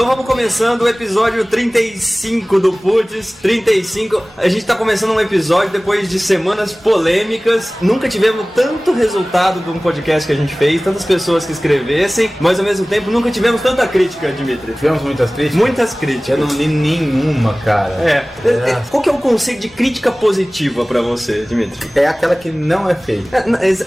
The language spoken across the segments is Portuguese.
Então vamos começando o episódio 35 do Putz. 35. A gente tá começando um episódio depois de semanas polêmicas. Nunca tivemos tanto resultado de um podcast que a gente fez, tantas pessoas que escrevessem, mas ao mesmo tempo nunca tivemos tanta crítica, Dimitri. Tivemos muitas críticas? Muitas Eu críticas. não li nenhuma, cara. É. É, Qual que é o conceito de crítica positiva pra você, Dimitri? É aquela que não é feita. É, ex-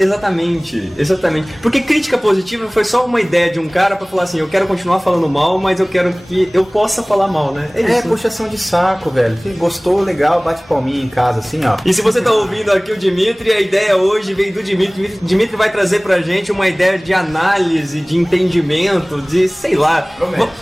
exatamente, exatamente. Porque crítica positiva foi só uma ideia de um cara pra falar assim, eu quero continuar falando mal, mas eu quero que eu possa falar mal, né? É É, isso. puxação de saco, velho. Que gostou, legal, bate palminha em casa, assim, ó. E se você tá ouvindo aqui o Dimitri, a ideia hoje veio do Dimitri. Dimitri vai trazer pra gente uma ideia de análise, de entendimento, de sei lá.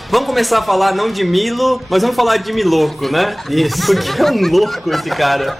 Vamos começar a falar não de Milo, mas vamos falar de Miloco, né? Isso. Porque é um louco esse cara.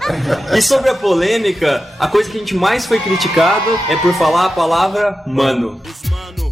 E sobre a polêmica, a coisa que a gente mais foi criticado é por falar a palavra mano. Os mano,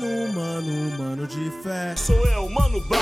Mano, mano, mano de fé. Sou eu, mano Brown.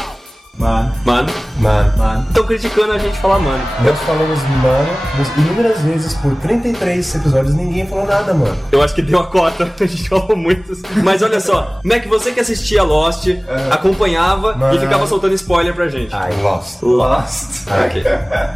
Mano, Mano. mano, mano. Estão criticando a gente falar mano. Nós falamos mano inúmeras vezes por 33 episódios ninguém falou nada, mano. Eu acho que deu a cota, a gente falou muitos. Mas olha só, Mac, você que assistia Lost, acompanhava e Mano. ficava soltando spoiler pra gente. Ai, Lost. Lost. Ok.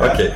Ok.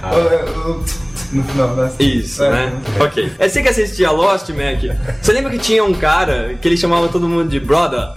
No final da Isso, né? Ok. É você que assistia Lost, Mac. Você lembra que tinha um cara que ele chamava todo mundo de brother?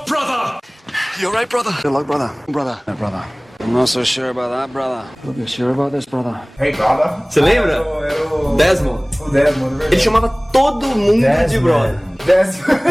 You alright, brother? You like brother? Brother. Yeah, brother. I'm not so sure about that, brother. You sure about this, brother? Hey, brother. Você lembra? Era o... Desmond. O Desmond, Ele chamava todo mundo de Desmond. brother. Desmond.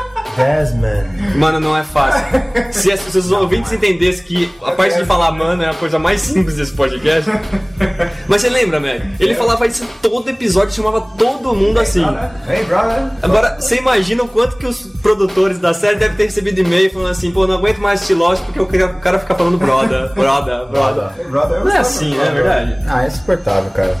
Desmond. Mano, não é fácil. Se, as- se os ouvintes entendessem que a parte de falar mano é a coisa mais simples desse podcast. Mas você lembra, Mac? Ele falava isso todo episódio, chamava todo mundo assim. Hey, brother. Agora, você imagina o quanto que os produtores da série devem ter recebido e-mail falando assim, pô, não aguento mais assistir Lost porque o cara o cara fica falando brother, brother, brother. Hey, brother. Não é assim, né? É verdade. Ah, é suportável, cara.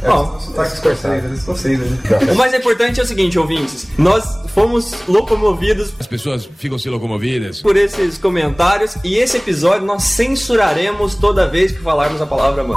É Bom, sotaque escocês, escocês, né? O mais importante é o seguinte, ouvintes. Nós fomos locomovidos As pessoas ficam se locomovidas. por esses comentários e esse episódio nós censuraremos toda vez que falarmos a palavra mano.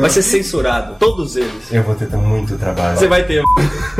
Vai ser censurado, todos eles. Eu vou ter muito trabalho. Você vai ter.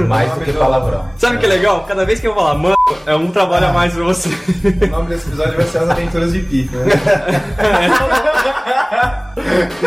Mais do que palavrão. Sabe o que é legal? Cada vez que eu falar mano, é um trabalho a mais pra você. O nome desse episódio vai ser As Aventuras de Pi, né?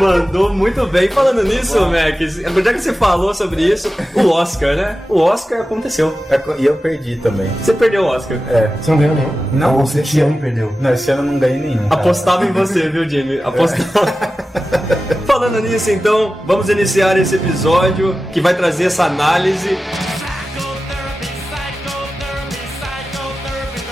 Mandou muito bem. Falando nisso, Mac, já que você falou sobre isso, o Oscar, né? O Oscar aconteceu. E eu perdi também. Você perdeu o Oscar. É. Você não ganhou nenhum? Não, Ou você esse ano- perdeu? Não, esse ano eu não ganhei nenhum. cara. Apostava em você, viu, Jimmy? Apostava. Falando nisso, então, vamos iniciar esse episódio que vai trazer essa análise.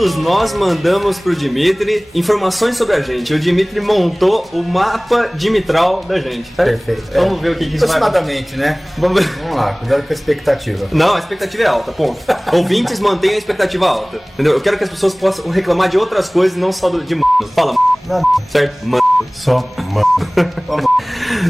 Todos nós mandamos pro Dimitri informações sobre a gente. O Dimitri montou o mapa dimitral da gente. certo? Perfeito. É. Vamos ver o que, que isso vai. Aproximadamente, né? Vamos ver. Vamos lá, cuidado com a expectativa. Não, a expectativa é alta, ponto. Ouvintes mantenham a expectativa alta. Entendeu? Eu quero que as pessoas possam reclamar de outras coisas, não só do, de mano. Fala. Nada. Certo? Mano. Só mano.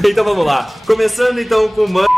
Então vamos lá. Começando então com o mano.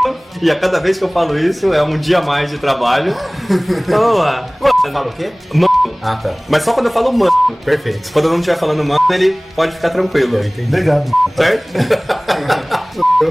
E a cada vez que eu falo isso é um dia a mais de trabalho. Então vamos lá. Fala Mano. o quê? Mano. Ah, tá. Mas só quando eu falo mano. Perfeito. Quando eu não estiver falando mano, ele pode ficar tranquilo. Eu entendi. Obrigado, mano. Certo?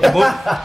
É bom,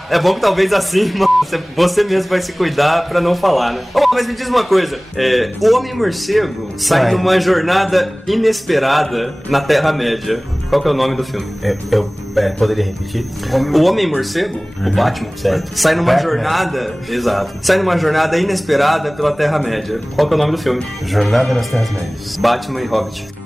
é bom que talvez assim mano, você, mesmo vai se cuidar pra não falar, né? Oh, mas me diz uma coisa: é, o Homem Morcego sai Vai. numa jornada inesperada na Terra-média. Qual que é o nome do filme? Eu, eu é, poderia repetir? O Homem Morcego, o Batman, Certo. sai numa Batman. jornada. Exato. Sai numa jornada inesperada pela Terra-média. Qual que é o nome do filme? Jornada nas Terras Médias. Batman e Hobbit.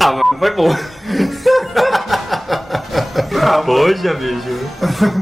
ah, mano, foi bom. Poxa, bicho.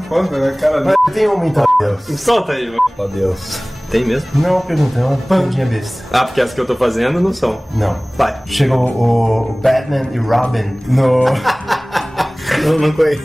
Pô, cara, Mas tem uma então. Solta aí, mano. Ó Deus. Tem mesmo? Não pergunta, é uma perguntinha besta. Ah, porque as que eu tô fazendo não são. Não. Vai. Chegou o, o Batman e Robin no. Eu não conheço.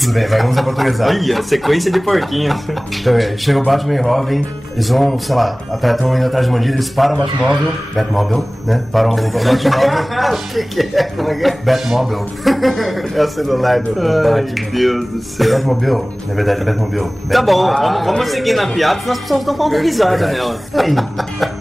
Tudo bem, vai, vamos a portuguesar. Olha, sequência de porquinhos. Então, é, chega o Batman e Robin, eles vão, sei lá, estão indo atrás de bandido, eles param o Batmóvel, Batmóvel, né? Param o Batmóvel, o que, que é? Como é que é? Batmóvel, É o celular do, do Batman. Deus do céu. Batmobile, na verdade é Batmobile. Tá bom, vamos, vamos seguir na piada, senão as pessoas estão falando risada nela. Aí,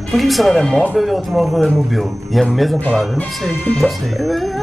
por que o celular é móvel e o outro móvel é mobile? E é a mesma palavra? Eu não sei, não sei.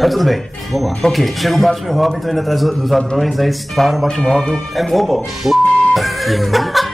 Mas tudo bem. Vamos lá. Ok, chega o Batman e o Robin, estão indo atrás dos ladrões, aí eles param o Batmóvel. É mobile.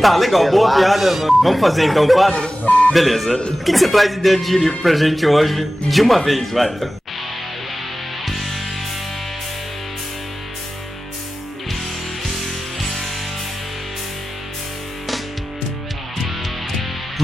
Tá, legal, boa piada. mano. Vamos fazer então o quadro? Beleza. O que, que você traz de ideia de livro pra gente hoje? De uma vez, vai.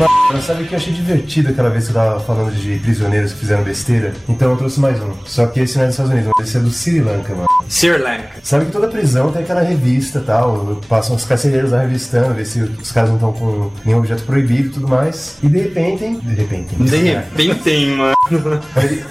Mano, sabe que eu achei divertido aquela vez que eu tava falando de prisioneiros que fizeram besteira? Então eu trouxe mais um. Só que esse não é dos Estados Unidos, mas esse é do Sri Lanka, mano. Sri Lanka. Sabe que toda prisão tem aquela revista e tal, passam os carcereiros lá revistando, ver se os caras não estão com nenhum objeto proibido e tudo mais. E de repente. De repente. De repente mano.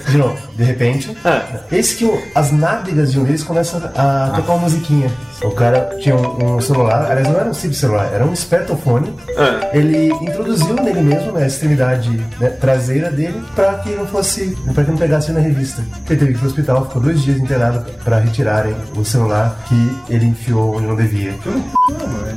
De novo, de repente. Ah. Eis que as nádegas de um deles começam a tocar uma musiquinha. O cara tinha um, um celular, aliás, não era um simples celular, era um espertofone. Ah. Ele introduziu nele mesmo, na extremidade né, traseira dele, pra que não fosse. pra que não pegasse na revista. Ele teve que ir pro hospital, ficou dois dias internado pra retirarem o celular que ele enfiou onde não devia.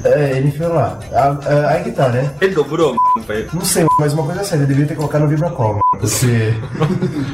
É, ele enfiou lá. A- a- Aí que tá, né? Ele dobrou, foi. Não sei, mas uma coisa é séria, ele deveria ter colocado no Vibracol. Você.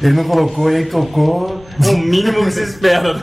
ele não colocou e aí tocou. O mínimo que se espera.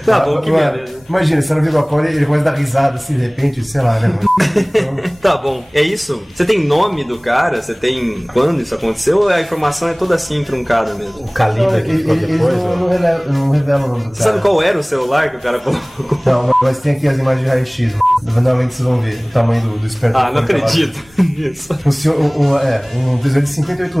tá bom, que Mano, beleza. Imagina, você tá no Vibracol e ele começa a dar risada assim, de repente, sei lá, né, mano? Tá bom, é isso? Você tem nome do cara? Você tem quando isso aconteceu? Ou a informação é toda assim, truncada mesmo? O calibre que Ele, ficou depois. não, ó. não, revela, não revela o nome do Você sabe cara. qual era o celular que o cara colocou? Não, mas tem aqui as imagens de raio-x, mano. Eventualmente vocês vão ver o tamanho do, do esperto. Ah, não acredito nisso. Um, senhor, um, um- é, um prisioneiro de 58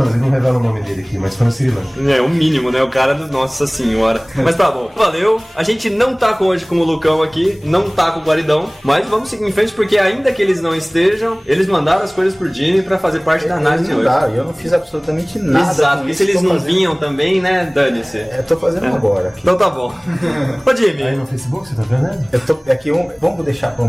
anos, ele não revela o nome dele aqui, mas foi no Sri Lanka. É, o mínimo, né? O cara do Nossa Senhora. Mas tá bom. Valeu. A gente não tá com hoje com o Lucão aqui, não tá com o Guaridão, mas vamos seguir em frente porque ainda que eles não estejam, eles mandaram as coisas pro Jimmy pra fazer parte da análise de Não hoje. dá, eu não fiz absolutamente nada. Exato, com porque isso, se eles não fazendo- vinham também, né, dane-se. É, tô fazendo agora. Então tá bom. Ô Jimmy, Aí no Facebook, você tá vendo? Eu tô aqui um. Vamos deixar para um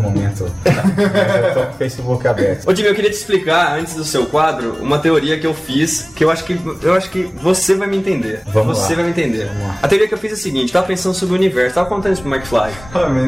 momento. eu tô com o Facebook aberto. Ô Jimmy, eu queria te explicar antes do seu quadro uma teoria que eu fiz, que eu acho que eu acho que você vai me entender. Vamos você lá. vai me entender. A teoria que eu fiz é a seguinte, eu tava pensando sobre o universo, tava contando isso pro McFly.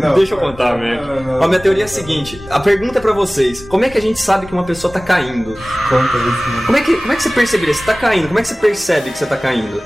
Não. Deixa eu contar, não, Ó, minha teoria é a seguinte: a pergunta é pra vocês: como é que a gente sabe que uma pessoa tá caindo? Conta isso. Como é que, como é que você perceberia? Você tá caindo, como é que você percebe que você tá caindo?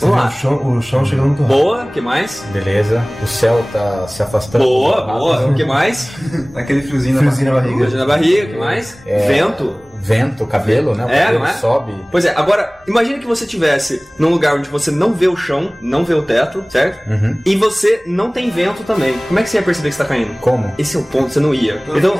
Você Vamos lá. o chão, o chão chegando muito rápido. Boa, que mais? Beleza. O céu tá se afastando. Boa, boa, que mais? Aquele friozinho na Friozinho na barriga. Beijo na barriga, que mais? É. Vento. Vento, cabelo, né? O É, cabelo não é? sobe. Pois é, agora, imagine que você tivesse num lugar onde você não vê o chão, não vê o teto, certo? Uhum. E você não tem vento também. Como é que você ia perceber que você tá caindo? Como? Esse é o ponto, você não ia. Então,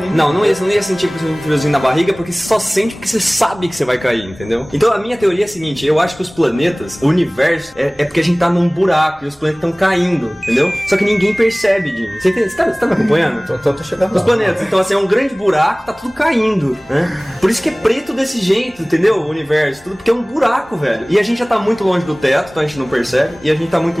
não, não ia, você não ia sentir um friozinho na barriga porque você só sente porque você sabe que você vai cair, entendeu? Então a minha teoria é a seguinte: eu acho que os planetas, o universo, é, é porque a gente tá num buraco e os planetas estão caindo, entendeu? Só que ninguém percebe, Jimmy. Você, entende? você, tá, você tá me acompanhando? Tô, tô, tô chegando Os lá. planetas, então assim, é um grande buraco, tá tudo caindo, né? Por isso que é preto desse jeito, entendeu? O universo, tudo porque é um buraco, velho. E a gente já tá muito longe do teto, então a gente não percebe. E a gente tá muito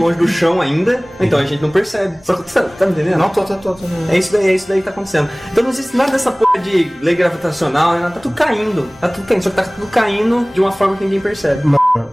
longe do chão ainda, então a gente não percebe. Só que, tá, tá me entendendo? Não, tô, tô, tô. tô É isso daí, é isso daí que tá acontecendo. Então não existe nada dessa porra de lei gravitacional, né? tá tudo caindo. Tá tudo caindo, só que tá tudo caindo de uma forma que ninguém percebe.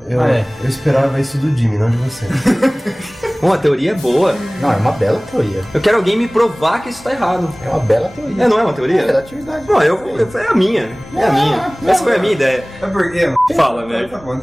Eu, Ah, é. eu esperava isso do Jimmy, não de você. Bom, a teoria é boa. Não, é uma bela teoria. Eu quero alguém me provar que isso tá errado. É uma bela teoria. É, não é uma É teoria? relatividade. Não, eu, eu- é a minha. É a minha. Essa foi a minha ideia. É porque, mano. Fala, velho. Tá bom,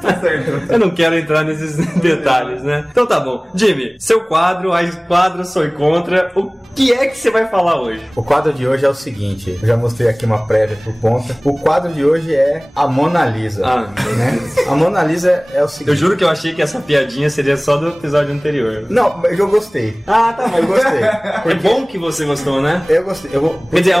tá certo. Eu não quero entrar nesses detalhes, né? Então tá bom. Jimmy, seu quadro, a quadro sou contra. O que é que você vai falar hoje? O quadro de hoje é o seguinte, eu já mostrei aqui uma prévia por conta. O quadro de hoje é a Mona Lisa. Ah, né? A Mona Lisa é o seguinte. Eu juro que eu achei que essa piadinha piadinha seria só do episódio anterior. Não, mas eu gostei. Ah, tá bom. Eu gostei. É bom que você gostou, né? Eu gostei. Eu vou... Quer dizer, a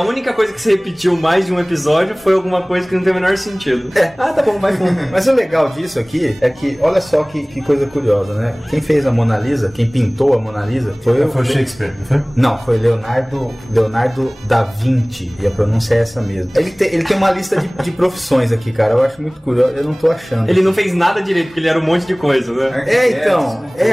única coisa que você repetiu mais de um episódio foi alguma coisa que não tem o menor sentido. É. Ah, tá bom, vai fundo. Mas o legal disso aqui é que, olha só que, que coisa curiosa, né? Quem fez a Mona Lisa, quem pintou a Mona Lisa, foi o. Foi o Shakespeare, não foi? Não, foi Leonardo, Leonardo da Vinci, e a pronúncia é essa mesmo. Ele tem, ele tem uma lista de, de profissões aqui, cara. Eu acho muito curioso, eu não tô achando. Ele não fez nada direito, porque ele era um monte de coisa, né? É, então, é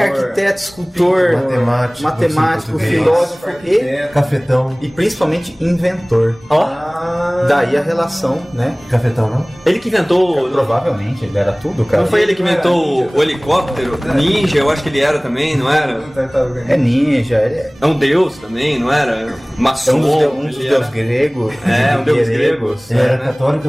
arquiteto, escultor, Matemático, matemático, filósofo e. Cafetão. e principalmente inventor. Ó, Ah, Daí a relação, né? Cafetão, não? ele que inventou. Provavelmente, ele era tudo, cara. Não foi ele que inventou o helicóptero? Ninja, eu acho que ele era também, não era? tartaruga É ninja, ele é É um deus também, não era? é Maçom. um dos, de- um dos deuses gregos. É, um deus grego. Ele É, era né? católico,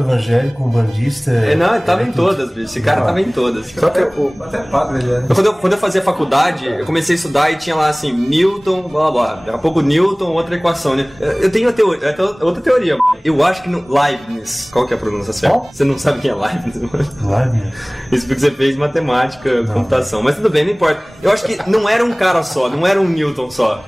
evangélico, um bandista. É, não, ele tava em todas, bicho. Esse cara tava em todas. Só que o, Até padre ele era. Quando eu, quando eu fazia faculdade, eu comecei a estudar e tinha lá assim, Newton, blá blá blá. Daqui a pouco Newton, outra equação, né? Eu tenho teoria, até outra teoria. Eu acho que no Leibniz. Qual que é a pronúncia certa? Você não sabe quem é Leibniz, mano? Leibniz. Isso porque você fez matemática, computação. Mas tudo bem, não importa. Eu acho que não era um cara só, não era um Newton só.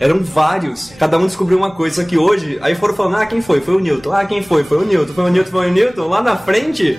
Eram vários. Cada um descobriu uma coisa. Só que hoje, aí foram falando, ah, quem foi? Foi o Newton. Ah, quem foi? Foi o Newton. Foi o Newton, foi o Newton. Lá na frente,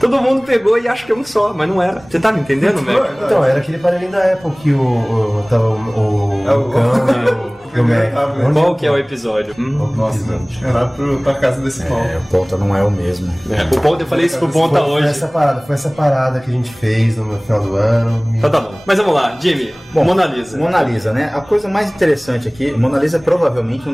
todo mundo pegou e acha que é um só, mas não era. Você tá me entendendo, Mac? Então, era aquele aparelhinho da Apple que o, o, tava o, o, É o- o cão e o, o Mac. Qual que é o episódio? Hum. Nossa, é lá pro, pra casa desse mal. é, o ponta não é o mesmo. É, o ponto, eu falei isso pro ponta Foi, foi hoje. essa parada, foi essa parada que a gente fez no final do ano. Então tá bom. Mas vamos lá, Jimmy. Bom, Mona Lisa. Mona Lisa, né? A coisa mais interessante aqui, Mona Lisa é provavelmente um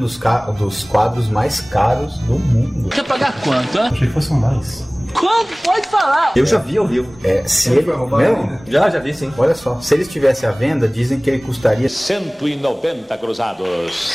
dos, dos quadros mais caros do mundo. Quer pagar quanto, hã? Achei que fosse um mais. Quanto? Pode falar. Eu já vi ao vivo. É, se Ele ele, foi mesmo? ainda? Já, já vi sim. Olha só, se ele estivesse à venda, dizem que ele custaria 190 cruzados.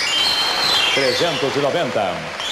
390.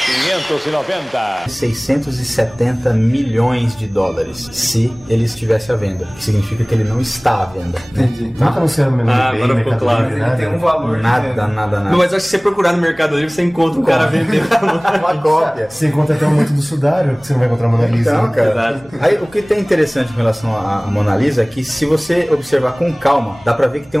590. 670 milhões de dólares se ele estivesse à venda. Que significa que ele não está à venda. Entendi. Nunca anunciaram no Ah, agora ficou Mercado claro. Ele nada. tem um valor. Nada, né? nada, nada. Não, mas acho que se você procurar no Mercado Livre, você encontra um cara vendendo. Uma cópia. Você encontra até um muito do Sudário, que você não vai encontrar a Mona Lisa. Então, né? cara, Exato. aí, o que tem interessante em relação à à Mona Lisa é que se você observar com calma, dá pra ver que tem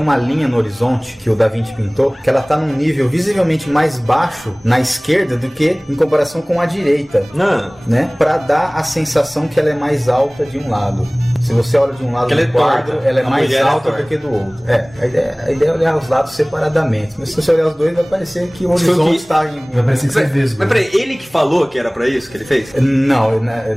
uma linha no horizonte que o Da Vinci pintou, que ela tá num nível visivelmente mais baixo na esquerda do que em comparação com a direita, Não. né? Pra dar a sensação que ela é mais alta de um lado. Se você olha de um lado Que ela do é quadro, torta. ela é A mais é alta torta. do que do outro. É, a ideia, a ideia é olhar os lados separadamente. Mas se você olhar os dois, vai parecer que o horizonte que- está em. Vai parecer que você Mas, mas peraí, ele que falou que era pra isso que ele fez? Não, eu não, eu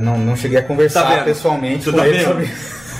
não, cheguei a conversar Tá pessoalmente Você com tá ele vendo? sobre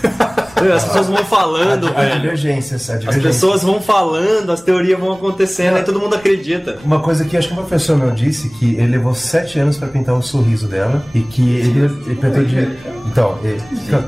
As pessoas vão falando, Há velho. divergências, há As divergências. pessoas vão falando, as teorias vão acontecendo, aí todo mundo acredita. Uma coisa que acho que um professor meu disse que ele levou sete anos pra pintar o sorriso dela e que ele, ele pintou de. Então, ele,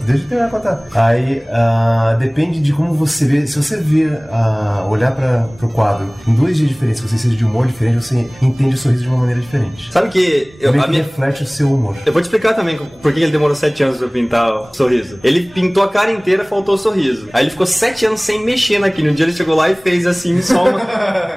deixa eu terminar de contar. Aí ah, depende de como você vê. Se você vir ah, olhar para pro quadro em dois dias diferentes, que você seja de humor diferente, você entende o sorriso de uma maneira diferente. Sabe que eu, Também a que minha, reflete o seu humor. eu vou te explicar também por que ele demorou sete anos pra pintar o sorriso. Ele pintou a cara inteira, faltou o sorriso. Aí ele ficou sete anos sem mexer naquilo. Um dia ele chegou lá e fez assim, só uma,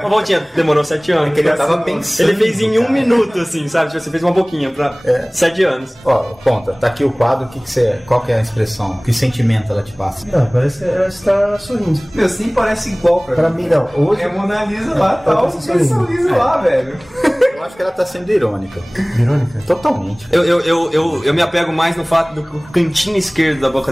uma voltinha. Demorou sete anos. que ele tava pensando. Ele fez em um cara. minuto, assim, sabe? Tipo, Você fez uma boquinha pra É. sete anos. Ó, ponta, tá aqui o quadro, o que, que você. Qual que é a expressão? Que sentimento ela te passa? Não, parece que ela está sorrindo. Meu, sim parece igual pra, Pra mim, não. Hoje. É Mona Lisa lá, tá Eu o tô sorrindo. sorriso lá, velho. Eu acho que ela tá sendo irônica. Irônica. Totalmente. Eu, eu, eu, eu, eu me apego mais no fato do que o cantinho esquerdo da boca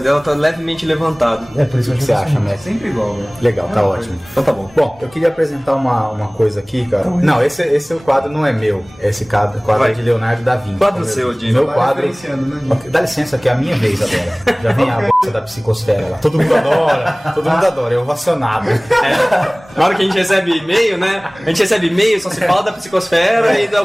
dela tá levemente levantado. É, por isso O eu que você acho acha, Matt? Sempre igual, velho. Legal, tá ótimo. Então tá bom. Bom, eu queria apresentar uma, uma coisa aqui, cara. Não, esse, esse quadro não é meu. Esse quadro, quadro Vai. é de Leonardo da Vinci. Quadro seu, Jimmy. Meu Vai quadro. né, Dá licença que é a minha vez agora. Já vem a bolsa da psicosfera lá. Todo mundo adora. Todo mundo adora. É ovacionado. É. Na hora que a gente recebe e-mail, né? A gente recebe e-mail, só se fala da psicosfera e do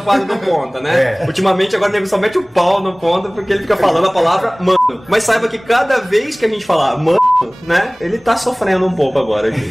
quadro do ponta, né? É. Ultimamente agora o nego só mete o pau no ponta porque ele fica falando a palavra mano. Mas saiba que cada vez que a gente falar mano, né? Ele tá sofrendo um pouco agora aqui.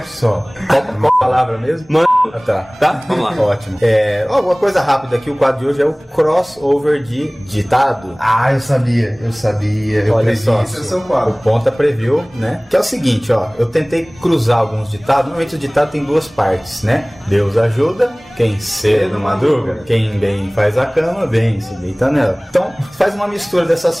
Só. Qual, qual palavra mesmo? Mano. Ah, tá. Tá? Vamos lá. Ótimo. É, uma coisa rápida aqui, o quadro de hoje é o crossover de ditado. Ah, eu sabia, eu sabia, eu Olha previ só, isso. Esse é o seu o quadro. Ponta previu, né? Que é o seguinte, ó. Eu tentei cruzar alguns ditados. Normalmente o ditado tem duas partes, né? Deus ajuda quem cedo madruga. Quem bem faz a cama, bem se deita nela. Então, faz uma mistura dessas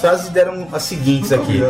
frases e deram as seguintes aqui.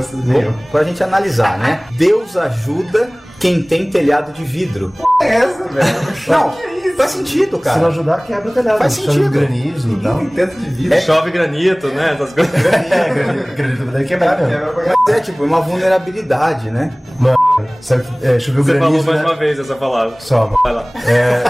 Pra gente analisar, né? Deus ajuda quem tem telhado de vidro. É essa, velho. Não, faz sentido, Se cara. não ajudar, quebra o telhado. Faz Chove sentido. granizo e tal. Tem teto de vidro. Chove granito, né? Essas coisas. É, granito, granito deve quebrar, né? Mas é tipo uma vulnerabilidade, né? Mano, sabe é, choveu Você falou granizo, mais né? uma vez essa palavra. Só, mano. Vai lá. É,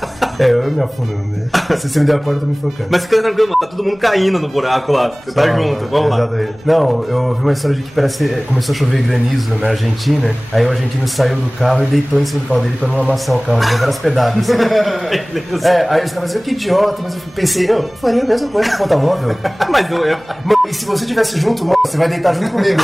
eu me afundo, né? Se você me der a corda, eu tô me enforcando. Mas fica tranquilo, mano. Tá todo mundo caindo no buraco lá. Você tá junto, vamos lá. exatamente. Não, eu vi uma história de que parece que começou a chover granizo na Argentina, aí o argentino saiu do carro e deitou em cima do carro dele pra não amassar o carro, ele deu várias pedadas. é, aí os caras, que idiota, mas eu pensei, eu faria a mesma coisa com ponta móvel. Mas não é. Mano, e se você tivesse junto, mano, você vai deitar junto comigo.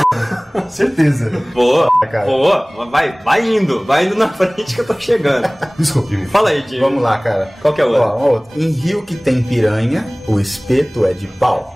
mano. Certeza. Boa, cara. boa. Vai, vai indo. Vai indo na frente que eu tô chegando. Desculpe, Fala aí, Diego. Vamos lá, cara. Qual que é o outro? Ó, outro. Em rio que tem piranha, o espeto é de pau.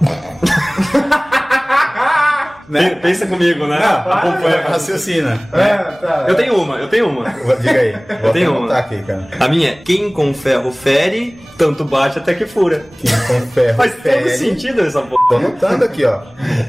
Pen- Pensa comigo, né? Acompanha. Raciocina. É, tá. Eu tenho uma, eu tenho uma. Diga aí. Vou tenho até uma. aqui, cara. A minha é: quem com ferro fere, tanto bate até que fura. Quem com ferro Faz todo fere. sentido essa porra. Tô anotando aqui, ó.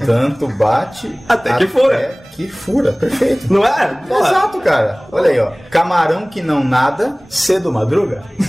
Tanto bate Até que fura. Que fura. Perfeito. Não é? Porra. Exato, cara. Olha aí, ó. Camarão que não nada, cedo madruga.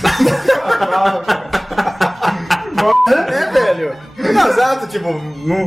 é, velho. Não, exato, tipo,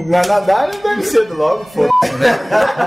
na nadar não deve cedo logo, foda-se, né?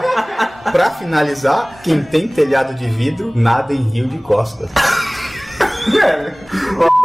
pra finalizar, quem tem telhado de vidro, nada em rio de costas.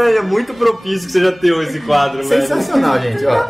É muito propício que você já tenha esse quadro, velho. Sensacional, gente, ó.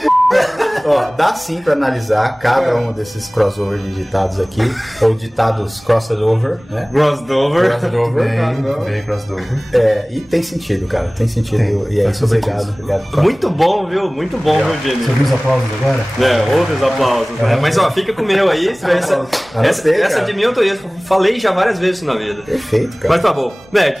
Ó, dá sim pra analisar cada um desses crossover de ditados aqui, ou ditados crossover, né? Crossover. Crossover. Bem, bem crossover. É, e tem sentido, cara, tem sentido. Tem, e é isso, obrigado. obrigado. Muito bom, viu? Muito bom, viu, Jimmy? Você ouviu os aplausos agora? É, ouve os aplausos. né? Mas ó, fica com o meu aí. Essa, essa, essa de mim eu tô, eu falei já várias vezes isso na vida. Perfeito, cara. Mas tá bom. Mac,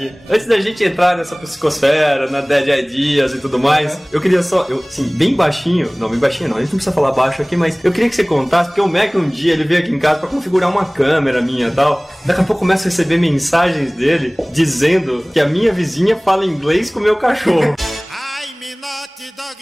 antes da gente entrar nessa psicosfera, na Dead Ideas e tudo mais, eu queria só, eu, assim, bem baixinho, não, bem baixinho não, a gente não precisa falar baixo aqui, mas eu queria que você contasse, porque o Mac um dia, ele veio aqui em casa pra configurar uma câmera minha e tal, daqui a pouco começa a receber mensagens dele dizendo que a minha vizinha fala inglês com o meu cachorro.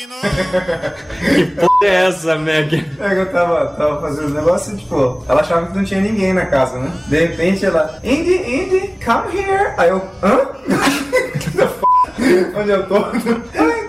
que porra é essa, Mac? É que eu tava, tava fazendo os negócios e, tipo, ela achava que não tinha ninguém na casa, né? De repente ela, Indy, Indy, come here. Aí eu, hã? Onde eu tô?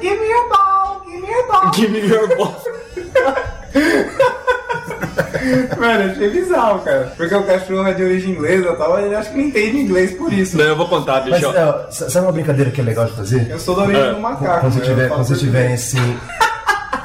Give me your ball, give me your ball. Give me your ball. Mano, eu achei bizarro, cara. Porque o cachorro é de origem inglesa e tal, ele acha que não entende inglês por isso. Não, eu vou contar, Mas bicho. ó, sa- sabe uma brincadeira que é legal de fazer? Eu sou da origem É. do macaco. Quando você né? tiver, quando você tiver assim.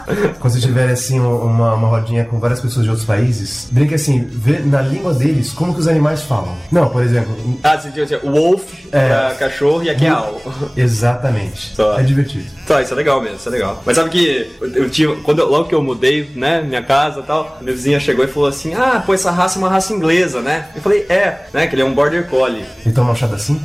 Quando você tiver assim uma, uma rodinha com várias pessoas de outros países, brinque assim, vê na língua deles como que os animais falam. Não, por exemplo, Ah, você tinha assim, wolf É. pra cachorro e aqui é owl. exatamente. Só. É divertido. Tá, isso é legal mesmo, isso é legal. Mas sabe que eu, tinha, quando eu- logo que eu mudei, né, minha casa e tal, minha vizinha chegou e falou assim: "Ah, pô, essa raça é uma raça inglesa, né?" Eu falei: "É, né, que ele é um border collie". Então uma chata assim?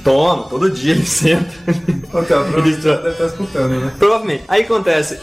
Toma, todo dia ele senta. Então, ela deve estar escutando, né? Provavelmente. Aí acontece,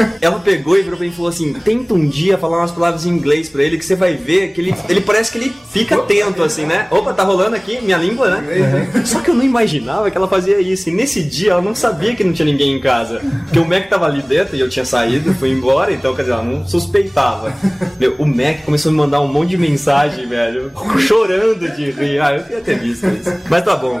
ela pegou e virou pra mim e falou assim: tenta um dia falar umas palavras em inglês pra ele, que você vai ver que ele, ele parece que ele fica atento, assim, né? Opa, tá rolando aqui minha língua, né? Só que eu não imaginava que ela fazia isso. E nesse dia ela não sabia que não tinha ninguém em casa. Porque o Mac tava ali dentro e eu tinha saído, fui embora, então, quer dizer, ela não suspeitava. Meu, o Mac começou a me mandar um monte de mensagem, velho, chorando de rir. Ah, eu queria ter visto isso. Mas tá bom.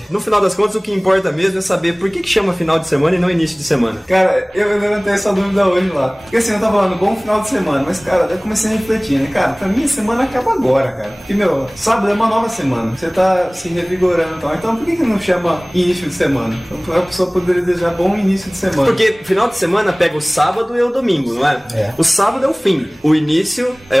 No final das contas, o que importa mesmo é saber por que, que chama final de semana e não início de semana. Cara, eu levantei essa dúvida hoje lá. Porque assim, eu tava falando, bom final de semana, mas cara, eu comecei a refletir, né? Cara, pra mim a semana acaba agora, cara. Porque, meu, sábado é uma nova semana. Você tá se revigorando e tal. Então por que, que não chama início de semana? Então a pessoa poderia desejar bom início de semana. Porque final de semana pega o sábado e o domingo, não é? É. O sábado é o fim, o início é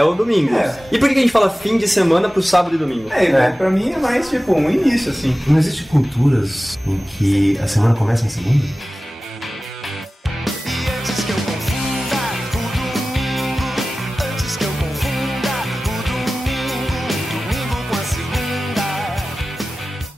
o domingo. É. E por que que a gente fala fim de semana pro sábado e domingo? É, né? pra mim é mais tipo um início, assim. Não existe culturas em que a semana começa na segunda?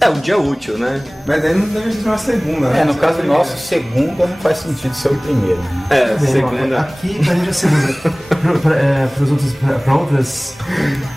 É, um dia útil, né? Mas aí não deve ser uma segunda, né? É, no caso nosso, segunda não faz sentido ser o primeiro. né? É, Bem, segunda. Aqui pra gente é segunda. pra, é, pras outras, pra, pra outras,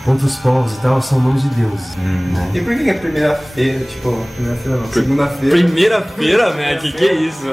outros povos e tal, são nomes de deuses. né? E por que é primeira-feira, tipo, primeira-feira não, segunda-feira? Primeira-feira, Mac, que que é isso?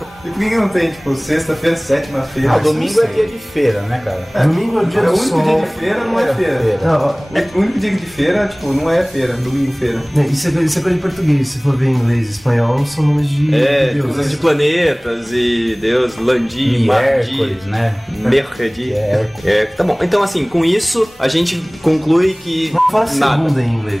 E por que não tem, tipo, sexta-feira, sétima-feira? Ah, domingo não é dia de feira, né, cara? Domingo é o dia É o do único sol. dia de feira, não é feira. Não, ó, É o único dia de feira, tipo, não é feira, domingo-feira. né, isso, é, isso é português. Se for ver em inglês e espanhol, são nomes de, É, de coisas de planetas e Deus, Landi, Mardi, né? Mercredi. É. É, tá bom. Então, assim, com isso, a gente conclui que fala nada. segunda em inglês.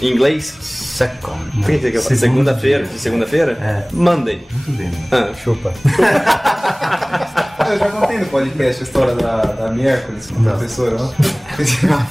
Em inglês, Second. por que você quer falar? Segunda. Segunda-feira? Segunda-feira? É. Monday. Muito bem. Ah, Chupa. Ah, eu já contei no podcast a história da, da Miércoles, com a professora, não?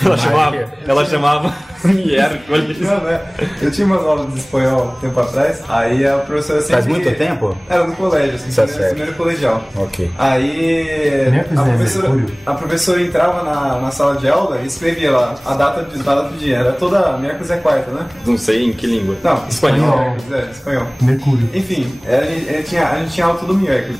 ela chamava, ela chamava miércoles. Não, né? Eu tinha umas aulas de espanhol um tempo atrás, aí a professora sempre... Faz muito tempo? Era no colégio, assim, Tá primeiro, certo. primeiro colegial. Ok. Aí a é professora, a professora entrava na, na sala de aula e escrevia lá a data, de, data do dia. Era toda. Miércoles é quarta, né? Não sei em que língua. Não, Espanhol. Miércoles, é, espanhol. Mercúrio. Enfim, a gente, a gente tinha, a gente tinha aula todo miércoles.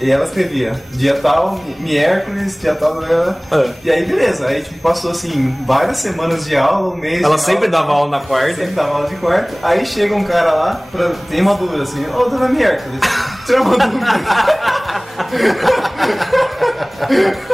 E ela escrevia dia tal, mi- miércoles, dia tal. blá, blá. Ah. E aí, beleza. Aí, tipo, passou assim, várias semanas de aula, um mês. Ela sempre dava aula na quarta. Sempre dava aula de quarto. Aí chega um cara lá, pra, tem uma dúvida assim: Ô, dona Miércoles, tira uma dúvida.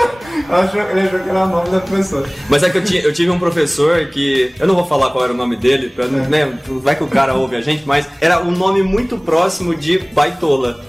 Achou, ele achou que era o nome da professora. Mas é que eu, tinha, eu tive um professor que. Eu não vou falar qual era o nome dele, pra, não- né, vai que o cara ouve a gente, mas era um nome muito próximo de baitola.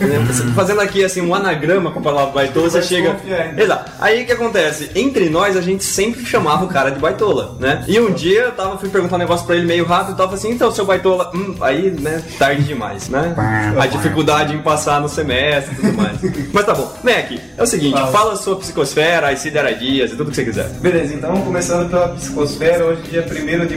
Né, Fazendo aqui assim um anagrama com a palavra baitola, você chega. hein? Exato. Aí o que acontece? Entre nós a gente sempre chamava o cara de baitola, né? E um dia eu tava, fui perguntar um negócio pra ele meio rápido e tava assim, então, seu baitola, hum, aí, né, tarde demais, né? A dificuldade em passar no semestre e tudo mais. Mas tá bom. Mac, é o seguinte, Fala. fala a sua psicosfera, as sideradias e tudo que você quiser. Beleza, então começando pela psicosfera, hoje dia 1 de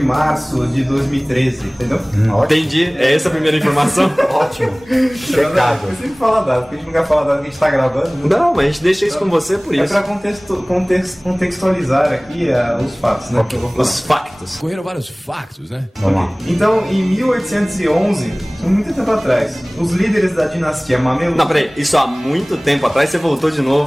março de 2013, entendeu? Hum, ótimo. Entendi, é essa a primeira informação? Ótimo. Eu Checado. sempre falo a data, porque a gente nunca fala a data que a gente tá gravando. né? Não, mas a gente deixa isso com você por É isso. pra contexto, context- contextualizar aqui ah, os fatos, né? Falar. Os factos. Correram vários factos, né? Vamos lá. Então, em 1811, muito tempo atrás, os líderes da dinastia Mameluca. Não, peraí, isso há muito tempo atrás você voltou de novo a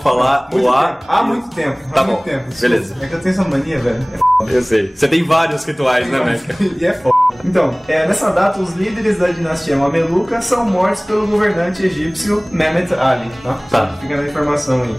falar Muito o A. muito tempo. Tá há bom, muito tempo. beleza. É que eu tenho essa mania, velho. É Eu sei. Você tem vários rituais, né, Mac? e é foda. Então, é, nessa data, os líderes da dinastia Mameluca são mortos pelo governante egípcio Mehmet Ali. Tá? Tá. Fica na informação aí.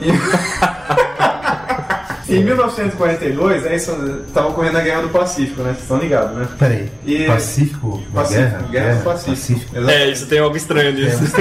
E- Em 1942, é isso, tava ocorrendo a Guerra do Pacífico, né? Vocês estão ligados, né? Peraí. E- Pacífico? Pacífico, guerra? Guerra do Pacífico. Exato. É, isso tem algo estranho nisso.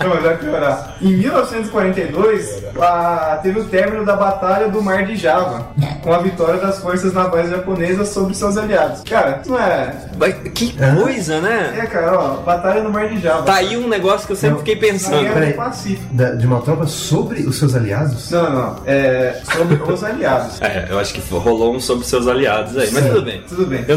Não, mas vai piorar. Em 1942, a- teve o término da Batalha do Mar de Java, com a vitória das forças navais japonesas sobre seus aliados. Cara, isso não é. Mas que coisa, né? É, cara, ó, Batalha no Mar de Java. Tá aí um negócio que eu sempre Não. fiquei pensando. Guerra Peraí. do Pacífico. Da- de uma tropa sobre os seus aliados? Não, não, não. É sobre os aliados. É, eu acho que rolou um sobre seus aliados aí, mas tudo bem. Tudo bem. Eu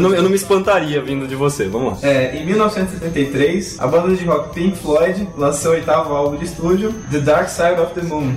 não, eu não me espantaria vindo de você, vamos lá. É, em 1973, a banda de rock Pink Floyd lançou seu oitavo álbum de estúdio, The Dark Side of the Moon.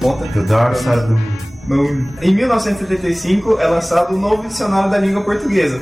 Conta. The Dark Side of the Moon. Moon. Em 1975 é lançado o novo dicionário da língua portuguesa,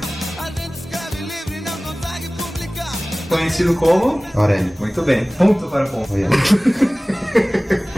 conhecido como. Aurélio. Muito bem, ponto para ponto. Olha.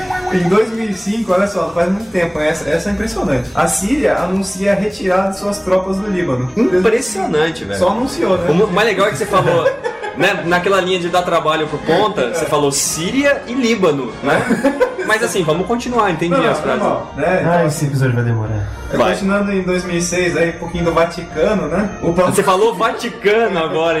Em 2005, olha só, faz muito tempo, essa, essa é impressionante. A Síria anuncia a retirada de suas tropas do Líbano. Impressionante, velho. Só anunciou, né? O mais legal é que você falou, né, naquela linha de dar trabalho pro ponta, você falou Síria e Líbano, né? Mas assim, vamos continuar, entendi Não, não, as frases. normal, né? Ah, esse episódio vai demorar. Então, vai. continuando em 2006, aí um pouquinho do Vaticano, né? O Papa- Você falou Vaticano agora,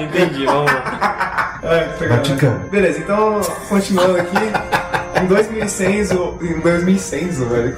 entendi. Vamos lá. É? Vaticano. Beleza, então, continuando aqui. Em 2006, o... Em 2006, velho.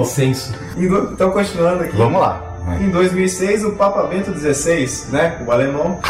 Incenso. em do- Então, continuando aqui. Vamos lá. Em 2006, o Papa Bento XVI, né? O alemão.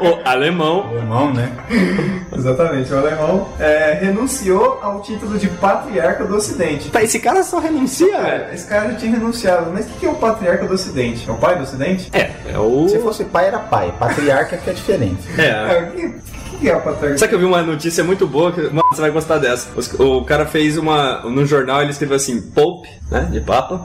O alemão. Irmão, né? Exatamente, o alemão. é, renunciou ao título de patriarca do Ocidente. Tá, esse cara só renuncia, velho. É, esse cara já tinha renunciado, mas o que que é o patriarca do Ocidente? É o pai do Ocidente? É, é o. Se fosse pai, era pai. Patriarca que é diferente. É, É, o que, o é? Sabe que eu vi uma notícia muito boa, que, mano, você vai gostar dessa. O cara fez uma. No jornal ele escreveu assim, Pope, né? De Papa,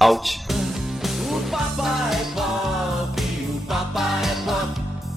out.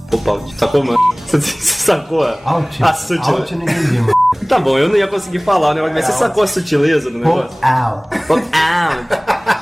Pope out. Sacou, mano? Você, sacou Out. a sutileza? Out entendi, mano. Tá bom, eu não ia conseguir falar o negócio, mas você sacou a sutileza do negócio? Pop out. Pop out.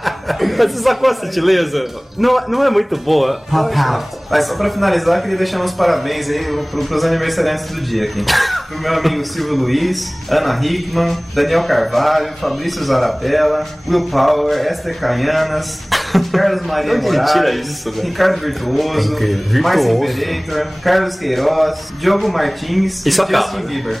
Mas você sacou a sutileza? Não, não é muito boa. Pop out. Mas só pra finalizar, queria deixar uns parabéns aí pro, pros aniversariantes do dia aqui. Pro meu amigo Silvio Luiz, Ana Hickman, Daniel Carvalho, Fabrício Zarapella, Will Power, Esther Canhanas, Carlos Maria Onde Moraes, tira isso, velho? Ricardo Virtuoso, Incrível. Márcio. Imperator, Carlos Queiroz, Diogo Martins Isso e acaba, Justin? Bieber.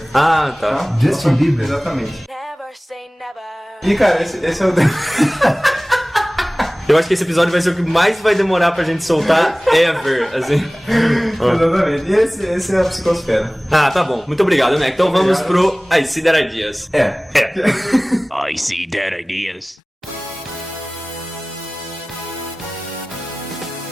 Ah, tá. Tá? Justin Bieber? Exatamente. Never say never. E cara, esse, esse é o. Eu acho que esse episódio vai ser o que mais vai demorar pra gente soltar ever, assim. Exatamente. E esse, esse é a psicosfera. Ah, tá bom. Muito obrigado, né? Então vamos pro I See That Ideas. É. I see dead ideas.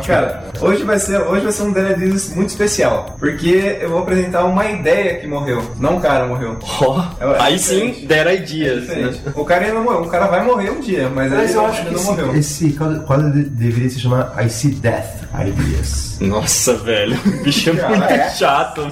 Cara, hoje vai ser, hoje vai ser um Deals muito especial, porque eu vou apresentar uma ideia que morreu, não um cara morreu. Ó, É, é aí sim, That É Ideas. diferente. né? O cara ainda não morreu, o cara vai morrer um dia, mas, Mas ele eu acho que não esse, morreu. esse quadro, quadro de- deveria se chamar I See Death Ideas. Nossa, velho. O bicho é muito é. chato.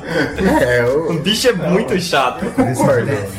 É, O o bicho é muito chato.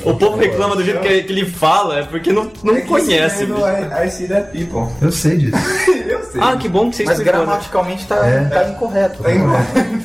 O povo reclama do jeito que, ele fala, é porque não, não É conhece. I, I see that people. Eu sei disso. eu sei. Ah, que bom que você Mas explicou. né? gramaticalmente tá, É. tá incorreto. Tá igual.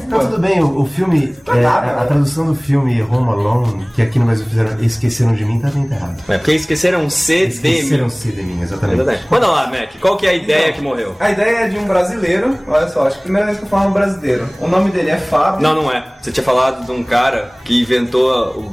Não, tudo bem, o, o filme, é, nada, a, a tradução do filme Home Alone, que aqui no Brasil fizeram Esqueceram de Mim, tá bem errado. É porque esqueceram C, D, Esqueceram se de mim, exatamente. Exatamente. Manda lá, Mac. Qual que é a ideia que morreu? A ideia é de um brasileiro, olha só, acho que a primeira vez que eu falo um brasileiro. O nome dele é Fábio. Não, não é. Você tinha falado de um cara que inventou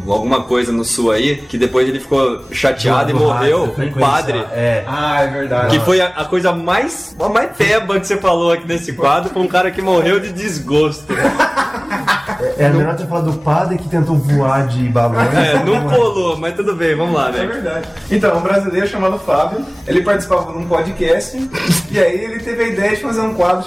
alguma coisa no sul aí, que depois ele ficou chateado e morreu. Um padre. É. Ah, é verdade. Que foi a, a coisa mais, a mais peba que você falou aqui nesse quadro, foi um cara que morreu de desgosto. É melhor ter falado do padre que tentou voar de balão. É, não colou, mas tudo bem, vamos lá, É né? verdade. Então, um brasileiro chamado Fábio, ele participava de um podcast e aí ele teve a ideia de fazer um quadro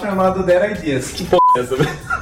chamado Dead Ideas. Que porra é velho?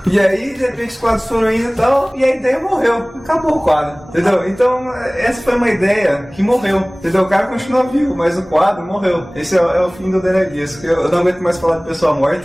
E aí, de repente, os quadros foram indo e tal, e a ideia morreu. Acabou o quadro, entendeu? Então, essa foi uma ideia que morreu, entendeu? O cara continua vivo, mas o quadro morreu. Esse é, o- é o fim do Ideas, que eu não aguento mais falar de pessoa morta.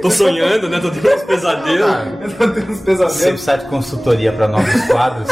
Tô sonhando, né? Tô tendo uns pesadelos. eu tô tendo uns Você pesadelos. precisa de consultoria para novos quadros.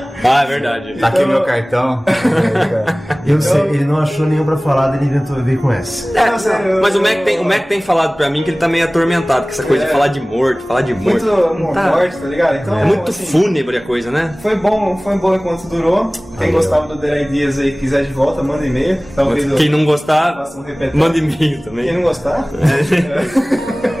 Ah, é verdade. Tá aqui o meu cartão. Eu sei, ele não achou nenhum pra falar, ele inventou veio com essa. É, não, sério, eu- Mas o Mac, tem, o Mac tem falado pra mim que ele tá meio atormentado com essa coisa de É. falar de morto, falar de morto. Muito Tá. morte, tá ligado? Então, É muito assim, fúnebre a coisa, né? Foi bom, foi bom enquanto durou. Quem gostava do Dead Ideas aí quiser de volta, manda e-mail. Talvez Quem eu não gostar, um manda e-mail Quem também. não gostar,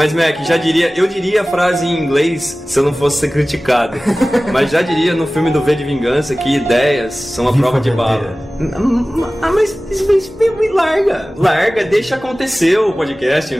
Mas, Mac, já diria, eu diria a frase em inglês se eu não fosse ser criticado. Mas já diria no filme do V de Vingança que ideias são a prova de bala. Ah, mas isso- larga. Larga, deixa acontecer o podcast.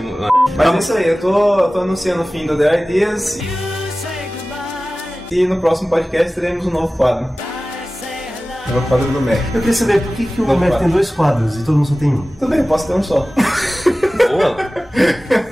Mas é isso aí, eu tô, eu tô anunciando o fim do The Ideas. E no próximo podcast teremos um novo quadro. O quadro do Mac. Eu queria saber por que, que o Mac quadro. tem dois quadros e todo mundo só tem um. Tudo bem, posso ter um só. Boa.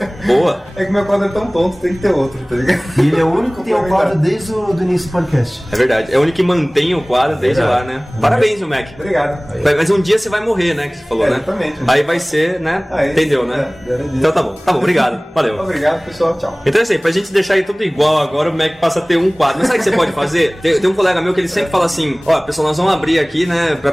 Boa. É que meu quadro é tão tonto, tem que ter outro, tá ligado? E ele é o único que tem um quadro desde o do início do podcast. É verdade. É o único que mantém o quadro desde lá, né? Parabéns, o Mac. Obrigado. Mas um dia você vai morrer, né? Que você falou, É, né? exatamente. Aí vai ser, né? Aí, Entendeu, né? é, era disso. então tá bom. Tá bom, obrigado. Valeu. Obrigado, pessoal. Tchau. Então é isso aí, pra gente deixar aí tudo igual agora, o Mac passa a ter um quadro. Mas sabe o que você pode fazer? Tem, tem um colega meu que ele sempre fala assim: Ó, pessoal, nós vamos abrir aqui, né, pra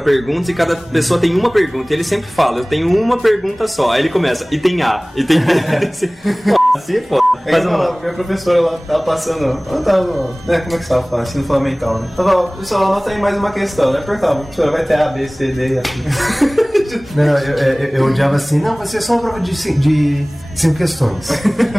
perguntas e cada pessoa tem uma pergunta. E ele sempre fala: Eu tenho uma pergunta só. Aí ele começa: E tem A, e tem B, tem C. Pô, é Faz uma. falava, minha professora lá tava passando. Ela tava. Né, como é que você tava falando? Ensino fundamental, né? Tava, professora, anota aí mais uma questão, né? Perguntava, professora, vai ter A, B, C, D e assim. Não, eu, eu, eu odiava assim, não, vai ser só uma prova de, de cinco questões.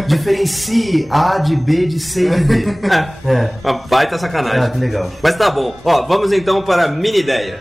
Diferencie A de B de C e de D. É. Uma baita sacanagem. Ah, que legal. Mas tá bom. Ó, vamos então para a mini ideia.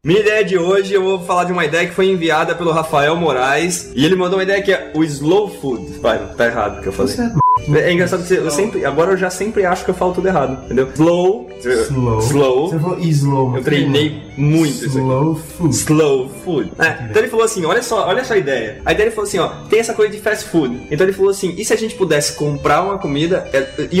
Minha ideia de hoje, eu vou falar de uma ideia que foi enviada pelo Rafael Moraes. E ele mandou uma ideia que é o slow food. Pai, tá errado o que eu falei. Certo. É engraçado que você- eu sempre, agora eu já sempre acho que eu falo tudo errado, entendeu? Slow Slow. Slow. Você falou slow. Eu treinei muito isso aqui. Slow food. Slow food. É, então ele falou assim: olha só, olha só a ideia. A ideia ele falou assim: ó, tem essa coisa de fast food. Então ele falou assim: e se a gente pudesse comprar uma comida é, e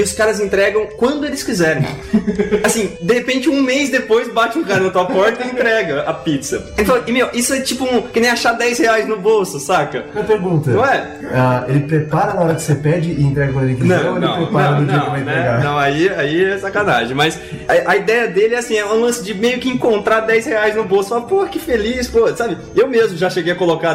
os caras entregam quando eles quiserem? assim, de repente, um mês depois bate um cara na tua porta e entrega a pizza. Ele falou: e meu, isso é tipo um, que nem achar 10 reais no bolso, saca? Uma pergunta. Não é? Ah, ele prepara na hora que você pede e entrega quando ele quiser Não, ou ele não, prepara não, no dia que não, vai né? entregar? Não, aí, aí é sacanagem. Mas a, a ideia dele é assim, é um lance de meio que encontrar 10 reais no bolso. Fala, pô, que feliz, pô, sabe? Eu mesmo já cheguei a colocar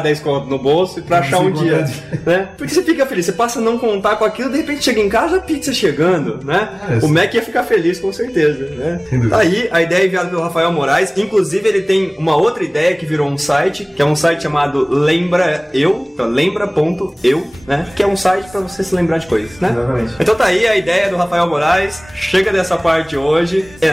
10 conto no bolso pra achar um dia, né? Porque você fica feliz, você passa a não contar com aquilo, de repente chega em casa, a pizza chegando, né? É, o Mac ia ficar feliz com certeza, né? Tá aí, a ideia é enviada pelo Rafael Moraes. Inclusive, ele tem uma outra ideia que virou um site, que é um site chamado Lembra Eu, então, lembra.eu, né? Que é um site pra você se lembrar de coisas, né? Exatamente. Então tá aí a ideia do Rafael Moraes. Chega dessa parte hoje. É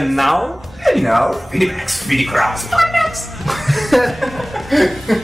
now. Hey now.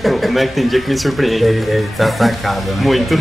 Pô, Como é que tem dia que me surpreende? Ele, ele tá atacado, né? Muito.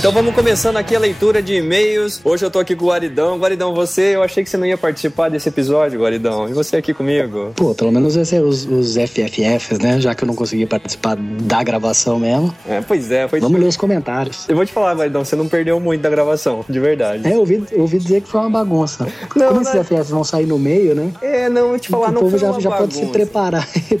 Então vamos começando aqui a leitura de e-mails. Hoje eu tô aqui com o Guaridão. Guaridão, você, eu achei que você não ia participar desse episódio, Guaridão. E você aqui comigo? Pô, pelo menos vai ser os, os FFFs, né? Já que eu não consegui participar da gravação mesmo. É, pois é, foi. Vamos ler os comentários. Eu vou te falar, Guaridão, você não perdeu muito da gravação, de verdade. É, eu ouvi, eu ouvi dizer que foi uma bagunça. Não, Como esses FFs vão sair no meio, né? É, não, eu te falar, o não povo foi já, já pode se preparar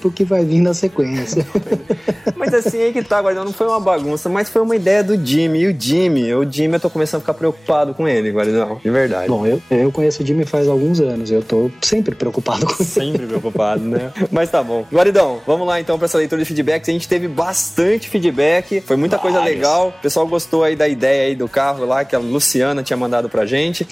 pro que vai vir na sequência. Mas assim, aí que tá, Guardão, não foi uma bagunça, mas foi uma ideia do Jimmy. E o Jimmy, o Jimmy, eu tô começando a ficar preocupado com ele, Guardão, de verdade. Bom, eu, eu conheço o Jimmy faz alguns anos. Eu tô sempre preocupado com isso. Sempre preocupado, né? Mas tá bom. Guaridão, vamos lá então pra essa leitura de feedbacks. A gente teve bastante feedback, foi muita coisa Vários. legal. O pessoal gostou aí da ideia aí do carro lá que a Luciana tinha mandado pra gente.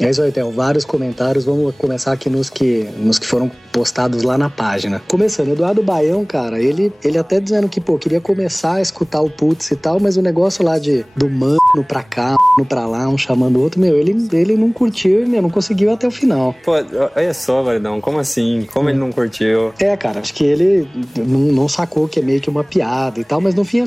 É isso aí, tem vários comentários. Vamos começar aqui nos que, nos que foram postados lá na página. Começando, Eduardo Baião, cara, ele, ele até dizendo que, pô, queria começar a escutar o Putz e tal, mas o negócio lá de do mano pra cá, mano pra lá, um chamando o outro, meu, ele, ele não curtiu e, meu, não conseguiu até o final. Pô, olha só, Guaridão, como assim? Como ele não curtiu? É, cara, acho que ele não, não sacou que é meio que uma piada e tal, mas no fim é o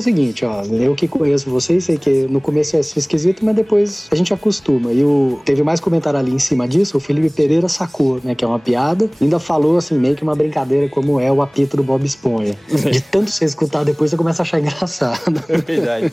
seguinte, ó, eu que conheço vocês, sei que no começo é esquisito, mas depois a gente acostuma. E o, teve mais comentário ali em cima disso, o Felipe Pereira sacou, né, que é uma piada, ainda falou assim, meio que uma brincadeira como é o apito do Bob Esponja. De tanto você escutar depois, você começa a achar engraçado. É verdade.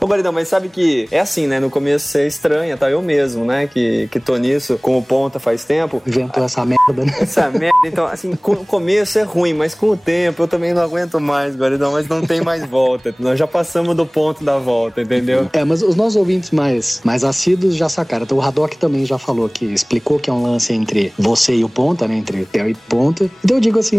Ô, Guaridão, mas sabe que é assim, né? No começo você estranha, tá? Eu mesmo, né? Que, que tô nisso com o Ponta faz tempo. Inventou essa merda, né? Essa merda, então, assim, com o começo é ruim, mas com o tempo eu também não aguento mais, Guaridão, mas não tem mais volta. Nós já passamos do ponto da volta, entendeu? É, mas os nossos ouvintes mais, mais assíduos já sacaram. Então o Haddock também já falou que explicou que é um lance entre você e o Ponta, né? Entre Theo e Ponta. Então eu digo assim,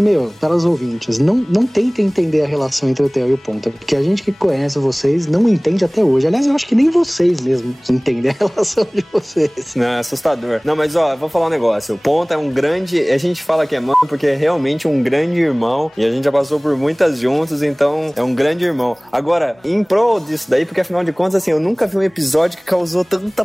meu, para os ouvintes, não, não tentem entender a relação entre o Theo e o Ponta, porque a gente que conhece vocês não entende até hoje. Aliás, eu acho que nem vocês mesmo entendem a relação de vocês. Não, é assustador. Não, mas ó, eu vou falar um negócio. O Ponta é um grande. A gente fala que é mano porque é realmente um grande irmão. E a gente já passou por muitas juntos, então é um grande irmão. Agora, em prol disso daí, porque afinal de contas, assim, eu nunca vi um episódio que causou tanta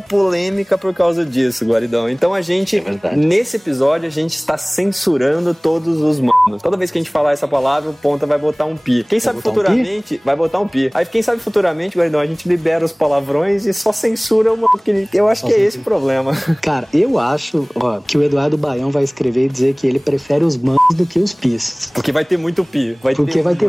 polêmica por causa disso, Guaridão. Então a gente, verdade. nesse episódio, a gente está censurando todos os manos. Toda vez que a gente falar essa palavra, o Ponta vai botar um pi. Quem sabe botar um futuramente, vai botar um pi. Aí quem sabe futuramente, Guaridão, a gente libera os palavrões e só censura. Porque eu acho que é esse o problema. Cara, eu acho ó, que o Eduardo Baião vai escrever e dizer que ele prefere os mãos do que os pis. Porque vai ter muito pi. Vai Porque vai ter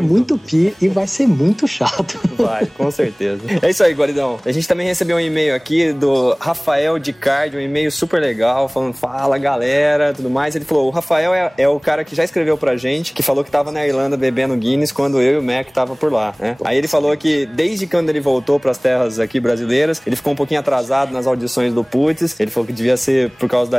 muito pi e vai ser muito chato. Vai, com certeza. É isso aí, Guaridão. A gente também recebeu um e-mail aqui do Rafael de Card, um e-mail super legal, falando, fala galera, tudo mais. Ele falou: o Rafael é, é o cara que já escreveu pra gente, que falou que tava na Irlanda bebendo Guinness quando eu e o Mac tava por lá, né? Aí ele falou que desde quando ele voltou pras terras aqui brasileiras, ele ficou um pouquinho atrasado nas audições do Putz. Ele falou que devia ser por causa da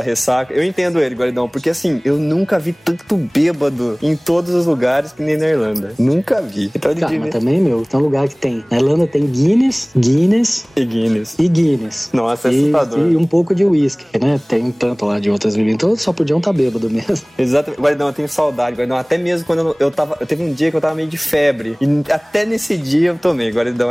ressaca. Eu entendo ele, Guaridão, porque assim, eu nunca vi tanto bêbado em todos os lugares que nem na Irlanda. Nunca vi. Então Cara, mas devia... também, meu, tem um lugar que tem. Na Irlanda tem Guinness, Guinness E Guinness. e Guinness. Nossa, é e, assustador. e um pouco de uísque, né? Tem um tanto lá de outras bebidas. Então só podiam estar bêbado mesmo. Exatamente. Guardão, eu tenho saudade, Guardão. Até mesmo quando eu, eu tava. Eu teve um dia que eu tava meio de febre. E até nesse dia eu tomei. Guardão,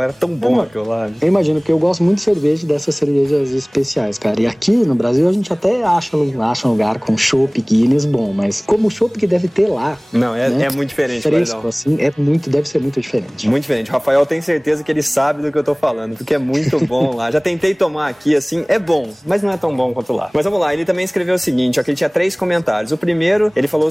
era tão bom aquilo lá. Eu imagino que eu gosto muito de cerveja dessas cervejas especiais, cara. E aqui no Brasil a gente até acha, acha um lugar com chopp Guinness bom, mas como o chopp que deve ter lá. Não, é, né? é muito diferente, Fresco, assim, é muito, deve ser muito diferente. Muito diferente. O Rafael tem certeza que ele sabe do que eu tô falando, porque é muito bom lá. Já tentei tomar aqui, assim, é bom, mas não é tão bom quanto lá. Mas vamos lá, ele também escreveu o seguinte, ó, que ele tinha três comentários. O primeiro, ele falou o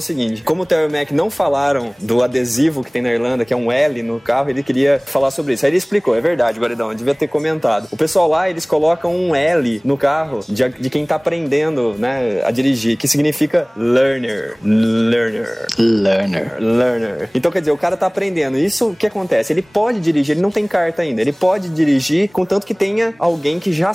seguinte, como o Terry Mac não falaram do adesivo que tem na Irlanda, que é um L no carro, ele queria falar sobre isso. Aí ele explicou, é verdade, Guaridão, devia ter comentado. O pessoal lá, eles colocam um L no carro de, de quem tá aprendendo, né, a dirigir, que significa learner. Learner. Learner. Learner. Então, quer dizer, o cara tá aprendendo. Isso o que acontece? Ele pode dirigir, ele não tem carta ainda. Ele pode dirigir, contanto que tenha alguém que já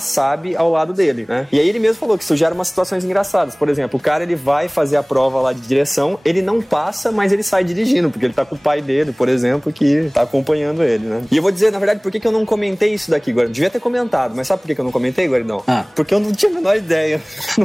sabe ao lado dele, né? E aí ele mesmo falou que isso gera umas situações engraçadas. Por exemplo, o cara ele vai fazer a prova lá de direção, ele não passa, mas ele sai dirigindo, porque ele tá com o pai dele, por exemplo, que tá acompanhando ele, né? E eu vou dizer, na verdade, por que, que eu não comentei isso daqui, Guardão? Devia ter comentado, mas sabe por que, que eu não comentei, Guardão? Ah. Porque eu não tinha a menor ideia.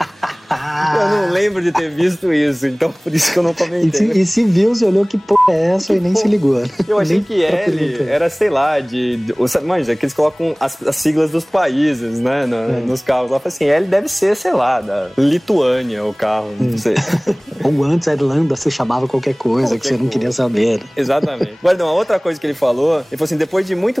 eu não lembro de ter visto isso, então por isso que eu não E comentei. se, e se viu, você olhou que porra é essa e nem se ligou. né? Eu achei que L era, sei lá, de. de manja, que eles colocam as, as siglas dos países, né? na- É. Nos carros. Lá assim, L deve ser, sei lá, da Lituânia o carro. Hum. Não sei. Ou antes a Irlanda você chamava qualquer coisa que Qualquer você não coisa. queria saber. Exatamente. Guardão, a outra coisa que ele falou, ele falou assim: depois de muito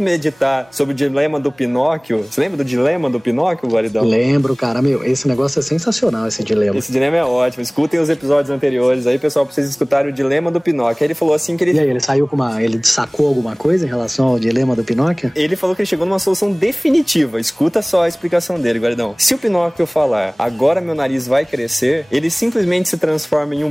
meditar sobre o dilema do Pinóquio, você lembra do dilema do Pinóquio, Guaridão? Lembro, cara, meu, esse negócio é sensacional, esse dilema. Esse dilema é ótimo. Escutem os episódios anteriores aí, pessoal, pra vocês escutarem o dilema do Pinóquio. Aí ele falou assim que ele E aí, ele saiu com uma. Ele sacou alguma coisa em relação ao dilema do Pinóquio? Ele falou que ele chegou numa solução definitiva. Escuta só a explicação dele, Guardão. Se o Pinóquio falar, agora meu nariz vai crescer, ele simplesmente se transforma em um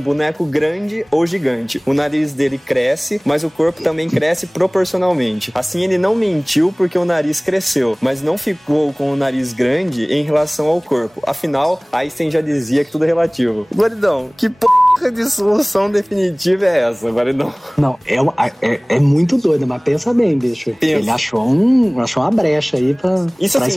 boneco grande ou gigante. O nariz dele cresce, mas o corpo também cresce proporcionalmente. Assim, ele não mentiu porque o nariz cresceu, mas não ficou com o nariz grande em relação ao corpo. Afinal, Einstein já dizia que tudo é relativo. Guardão, que porra de solução definitiva é essa, Guardão? Não, é, uma- é, é muito doido, mas pensa bem, bicho. Pensa. Ele achou, um, achou uma brecha aí pra, Isso pra assim-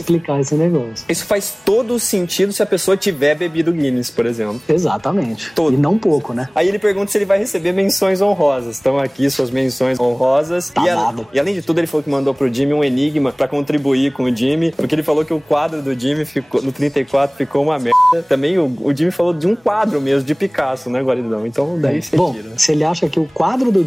explicar esse negócio. Isso faz todo sentido se a pessoa tiver bebido Guinness, por exemplo. Exatamente. Todo. E não pouco, né? Aí ele pergunta se ele vai receber menções honrosas. Estão aqui suas menções honrosas. Tá e, a- e além de tudo, ele falou que mandou pro Jimmy um enigma pra contribuir com o Jimmy, porque ele falou que o quadro do Jimmy ficou, no 34 ficou uma merda. Também o, o Jimmy falou de um quadro mesmo, de Picasso, né, Guaridão? Então daí você Bom, tira. se ele acha que o quadro do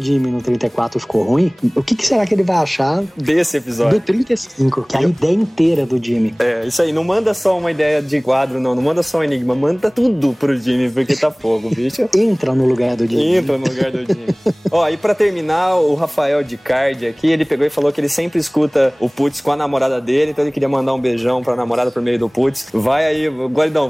Jimmy no 34 ficou ruim, o que, que será que ele vai achar Desse do episódio. 35? Que é a ideia inteira do Jimmy. É, isso aí, não manda só uma ideia de quadro, não. Não manda só um enigma, manda tudo pro Jimmy, porque tá fogo, bicho. Entra no lugar do Jimmy. Entra no lugar do Jimmy. Ó, e pra terminar, o Rafael de Card aqui, ele pegou e falou que ele sempre escuta o Putz com a namorada dele, então ele queria mandar um beijão pra namorada por meio do Putz. Vai aí, Guaridão,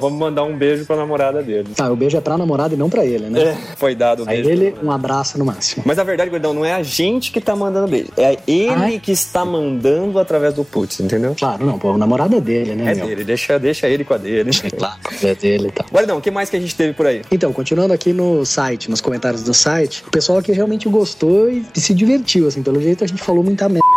vamos mandar um beijo pra namorada dele. Tá, o beijo é pra namorada e não pra ele, né? É, foi dado o Aí beijo. ele, um abraço no máximo. Mas a verdade, Guardão, não é a gente que tá mandando beijo. É ele Ai. que está mandando através do Putz, entendeu? Claro, não, pô, a namorada é dele, né, É meu? dele, deixa, deixa ele com a dele. É claro, é dele e tal. Guardão, o que mais que a gente teve por aí? Então, continuando aqui no site, nos comentários do site, o pessoal aqui realmente gostou e, e se divertiu, assim, pelo jeito a gente falou muita merda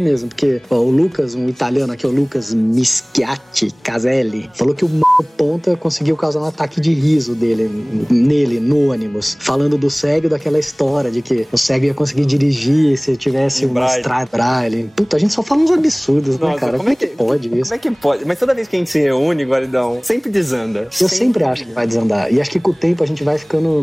mesmo, porque ó, o Lucas, um italiano aqui, o Lucas Mischiatti Caselli, falou que o mano Ponta conseguiu causar um ataque de riso dele, nele, no ônibus, falando do cego daquela história de que o cego ia conseguir dirigir se tivesse uma braille. Puta, a gente só fala uns absurdos, né, Nossa, cara? como é que- pode isso? Como é que pode? Mas toda vez que a gente se reúne, Guaridão, sempre desanda. Eu sempre acho que vai desandar. E acho que com o tempo a gente vai ficando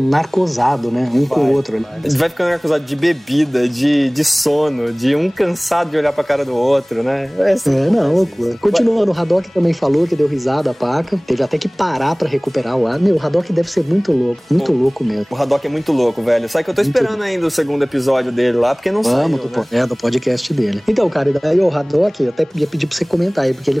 narcosado, né? Um com o outro. né? Vai ficando acusado de bebida, de, de sono, de um cansado de olhar pra cara do outro, né? É. É, não, loucura. Continuando, o Haddock também falou que deu risada a paca. Teve até que parar pra recuperar o ar. Meu, o Haddock deve ser muito louco. Muito louco mesmo. O Haddock é muito louco, velho. Sabe que eu tô esperando ainda o segundo episódio dele lá, porque não Vamos, saiu, do, né? é, do podcast dele. Então, cara, e daí o Haddock, eu até ia pedir pra você comentar aí, porque ele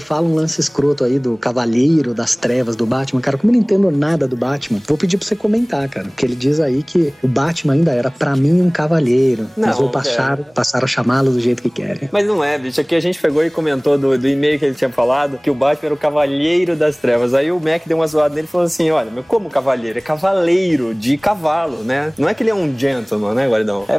fala um lance escroto aí do Cavaleiro das Trevas do Batman. Cara, como eu não entendo nada do Batman, vou pedir pra você comentar, cara. Porque ele diz aí que o Batman ainda era pra mim um cavaleiro. mas Não, vou passar, velho. passar a chamá-lo do jeito que querem. Mas não é, bicho. Aqui a gente pegou e comentou do, do e-mail que ele tinha falado que o Batman era o Cavalheiro das Trevas. Aí o Mac deu uma zoada nele e falou assim: olha, meu, como cavaleiro? É cavaleiro de cavalo, né? Não é que ele é um gentleman, né, Guardão? É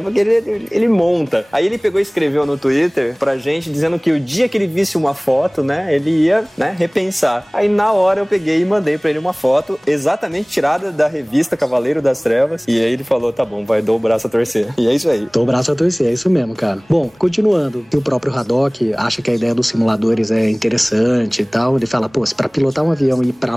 porque ele, ele, monta. Aí ele pegou e escreveu no Twitter pra gente dizendo que o dia que ele visse uma foto, né, ele ia, né, repensar. Aí na hora eu peguei e mandei pra ele uma foto exatamente tirada da revista Cavaleiro das Trevas. E aí ele falou: tá bom, vai, dou o braço a torcer. E é isso aí. Tô o braço a torcer, é isso mesmo, cara. Bom, continuando, o próprio Haddock acha que a ideia dos simuladores é interessante e tal. Ele fala, pô, se pra pilotar um avião e ir pra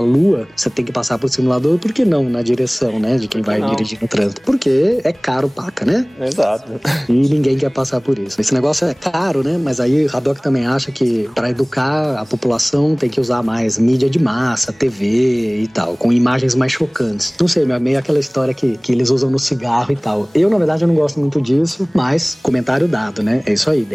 lua, você tem que passar por simulador, por que não na direção, né, de quem vai não? dirigir no trânsito? Porque é caro paca, né? Exato. E ninguém quer passar por isso. Esse negócio é caro, né? Mas aí Haddock também acha que pra educar a população tem que usar mais mídia de massa, TV e tal, com imagens mais chocantes. Não sei, é meio aquela história que, que eles usam no cigarro e tal. Eu, na verdade, eu não gosto muito disso, mas comentário dado, né? É isso aí. De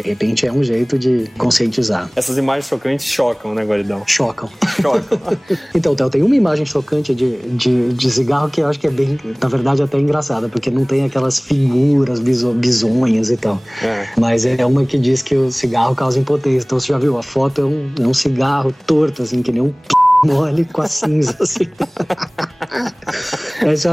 repente é um jeito de conscientizar. Essas imagens chocantes chocam, né, Guaridão? Chocam. Chocam. Então, Theo, tem uma imagem chocante de, de, de cigarro que eu acho que é bem, na verdade, até engraçada, porque não tem aquelas figuras biso- bizonhas e tal. É. Mas é uma que diz que o cigarro causa impotência. Então, você já viu? A foto é um, é um cigarro torto, assim, que nem um p mole com a cinza, assim. Essa eu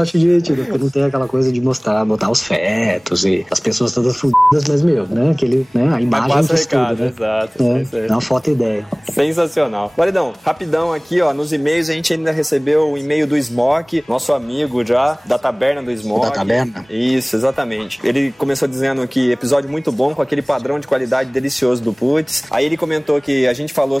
acho divertido, porque não tem aquela coisa de mostrar, botar os fetos e as pessoas todas fudidas, mas, meu, né? Aquele, né? A Mas imagem tudo, recado, né? exato. É, É aí. é uma foto ideia. Sensacional. Guaridão, rapidão aqui, ó, nos e-mails a gente ainda recebeu o e-mail do Smoke, nosso amigo já, da taberna do Smoke. Da taberna? Isso, exatamente. Ele começou dizendo que episódio muito bom, com aquele padrão de qualidade delicioso do Putz. Aí ele comentou que a gente falou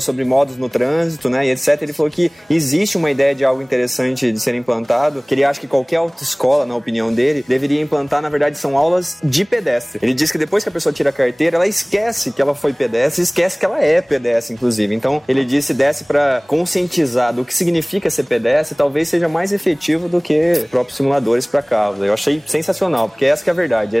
sobre modos no trânsito, né, e etc. Ele falou que existe uma ideia de algo interessante de ser implantado, que ele acha que qualquer autoescola, na opinião dele, deveria implantar, na verdade, são aulas de pedestre. Ele diz que depois que a pessoa tira a carteira, ela esquece que ela foi pedestre, esquece que ela é pedestre, inclusive. Então, ele disse desse para conscientizar do que significa ser pedestre, talvez seja mais efetivo do que os próprios simuladores para carros. Eu achei sensacional, porque essa que é a verdade, é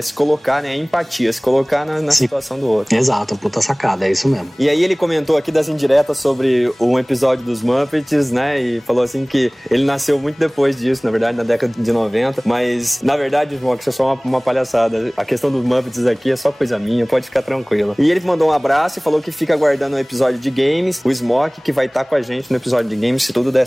se colocar, né, a empatia, se colocar na, na situação do outro. Exato, puta sacada, é isso mesmo. E aí ele comentou aqui das indiretas sobre um episódio dos Muppets, né? E falou assim que ele nasceu muito depois disso, na verdade, na década de 90. Mas, na verdade, Smoke, isso é só uma, uma palhaçada. A questão dos Muppets aqui é só coisa minha, pode ficar tranquilo. E ele mandou um abraço e falou que fica aguardando o episódio de games, o Smoke, que vai estar com a gente no episódio de games, se tudo der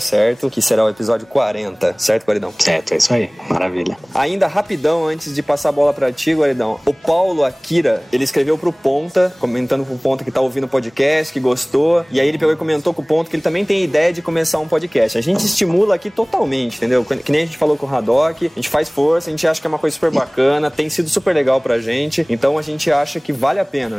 certo, que será o episódio 40, certo, Guaridão? Certo, é isso aí. Maravilha. Ainda rapidão, antes de passar a bola pra ti, Guaridão, o Paulo Akira, ele escreveu pro Ponta, comentando pro Ponta que tá ouvindo o podcast, que gostou, e aí ele pegou e comentou com o Ponta que ele também tem ideia de começar um podcast. A gente estimula aqui totalmente, entendeu? Que nem a gente falou com o Haddock, a gente faz força, a gente acha que é uma coisa super bacana, tem sido super legal pra gente, então a gente acha que vale a pena,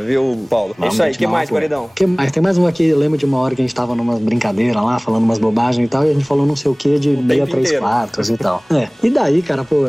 viu, Paulo? É isso aí, que mais, Guaridão? Que mais? Tem mais um aqui, eu lembro de uma hora que a gente tava numa brincadeira lá, falando umas bobagens e tal, e a gente falou não sei o que de meia, três inteiro. quartos e tal. É. E daí, cara, pô,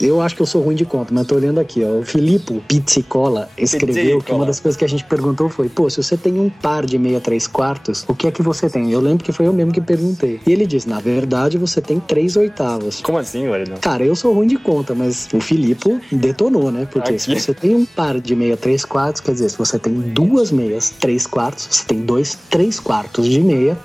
eu acho que eu sou ruim de conta, mas tô olhando aqui, ó. O Filipe Pizzicola escreveu que Pizzicola. uma das coisas que a gente perguntou foi, pô, se você tem um par de meia, três quartos, o que é que você tem? Eu lembro que foi eu mesmo que perguntei. E ele diz, na verdade, você tem três oitavos. Como assim, Guaridão? Cara, eu sou ruim de conta, mas o Filipe detonou, né? Porque se Aqui. você tem um par de meia três quartos, quer dizer, se você tem duas meias três quartos, você tem dois três quartos de meia,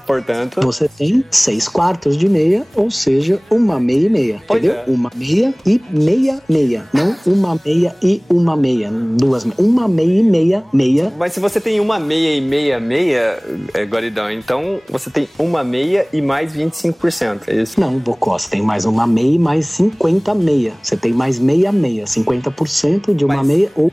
Portanto, você tem seis quartos de meia, ou seja, uma meia e meia, Pois entendeu? é. Uma meia e meia meia, não uma meia e uma meia, duas meias, uma meia e meia meia. Mas se você tem uma meia e meia meia, é, Guaridão, então você tem uma meia e mais 25%, é isso? Não, Bocó, você tem mais uma meia mais 50 meia. Você tem mais meia meia, 50% de uma Mas- meia ou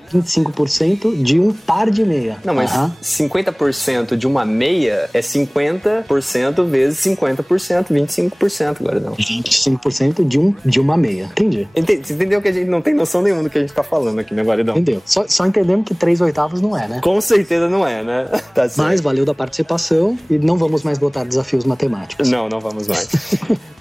25% de um par de meia. Não, mas Aham. 50% de uma meia é 50% vezes 50%, 25%, Guaridão. 25% de, um, de uma meia. Entendi. Ente- Você entendeu que a gente não tem noção nenhuma do que a gente tá falando aqui, né, Guaridão? Entendeu? Só, só entendemos que 3 oitavos não é, né? Com certeza não é, né? Tá certo. Mas valeu da participação e não vamos mais botar desafios matemáticos. Não, não vamos mais.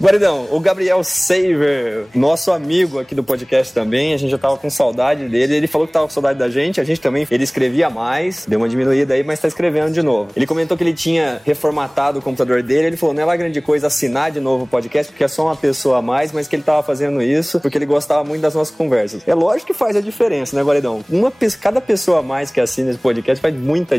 Guaridão, o Gabriel Saver, nosso amigo aqui do podcast também, a gente já tava com saudade dele. Ele falou que tava com saudade da gente, a gente também. Ele escrevia mais, deu uma diminuída aí, mas tá escrevendo de novo. Ele comentou que ele tinha reformatado o computador dele. Ele falou: não é lá grande coisa assinar de novo o podcast, porque é só uma pessoa a mais, mas que ele tava fazendo isso porque ele gostava muito das nossas conversas. É lógico que faz a diferença, né, Guaridão? Uma, cada pessoa a mais que assina esse podcast faz muita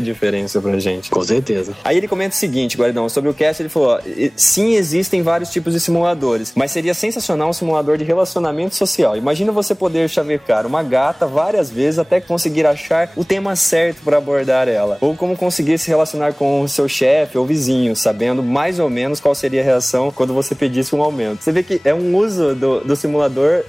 diferença pra gente. Com certeza. Aí ele comenta o seguinte, Guaridão, sobre o cast, ele falou: ó, sim, existem vários tipos de simuladores, mas seria sensacional funcionar um simulador de relacionamento social. Imagina você poder chavecar uma gata várias vezes até conseguir achar o tema certo para abordar ela. Ou como conseguir se relacionar com o seu chefe ou vizinho, sabendo mais ou menos qual seria a reação quando você pedisse um aumento. Você vê que é um uso do, do simulador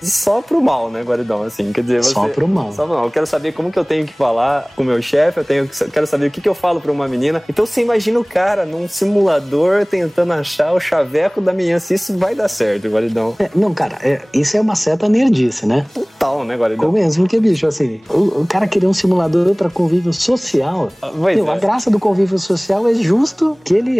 só pro mal, né, Guaridão? Assim, quer dizer, você... Só pro mal. Só pro mal. Eu quero saber como que eu tenho que falar com o meu chefe, eu tenho que- quero saber o que, que eu falo pra uma menina. Então você imagina o cara num simulador tentando achar o chaveco da menina. Se isso vai dar certo, Guaridão. É, não, cara, é, isso é uma certa nerdice, né? Total, né, Guaridão? Mesmo, porque, bicho, assim, o, o cara queria um simulador pra convívio social. pois Meu, é. A graça do convívio social é justo que ele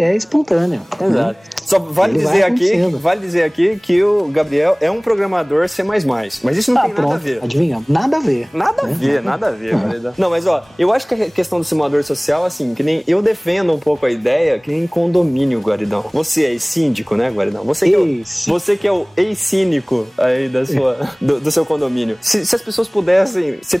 é espontâneo. né? Exato. Só vale Ele vai dizer aqui, vale dizer aqui que o Gabriel é um programador C++. Mas isso não Ah, tem nada a pronto. ver. Adivinha? Nada a ver. Nada a ver, nada a ver, Guaridão. Não, mas ó, eu acho que a questão do simulador social, assim, que nem eu defendo um pouco a ideia, que nem condomínio, Guaridão. Você é síndico, né, Guaridão? Você que é o, você que é o ex-cínico aí da sua, do, do seu condomínio. Se, se as pessoas pudessem ser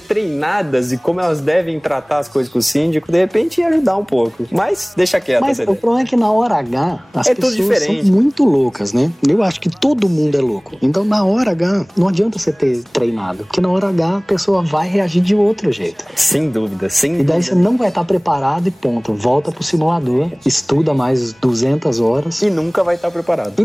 treinadas e como elas devem tratar as coisas com o síndico, de repente ia ajudar um pouco. Mas deixa quieto. Mas o problema é que na hora H, as É pessoas são muito loucas, né? Eu acho que todo mundo é louco. Então, na hora H, não adianta você ter treinado. Porque na hora H, a pessoa vai reagir de outro jeito. Sem dúvida, sem E daí dúvida. você não vai estar preparado e ponto. Volta pro simulador, estuda mais 200 horas E nunca vai estar preparado. e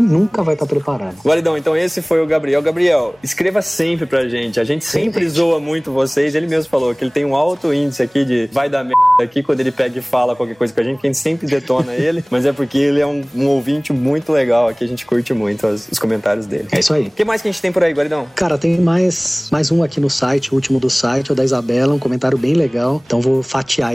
nunca vai estar preparado. Guaridão, então esse foi o Gabriel. Gabriel, escreva sempre pra gente. A gente sempre zoa muito vocês. Ele mesmo falou que ele tem um alto índice aqui de vai dar merda aqui quando ele pega e fala qualquer coisa com a gente, que a gente sempre detona ele. Mas é porque ele é um, um ouvinte muito legal aqui. A gente curte muito os, os comentários dele. É isso aí. O que mais que a gente tem por aí, Guaridão? Cara, tem mais, mais um aqui no site, o último do site, o da Isabela, um comentário bem legal. Então vou fatiar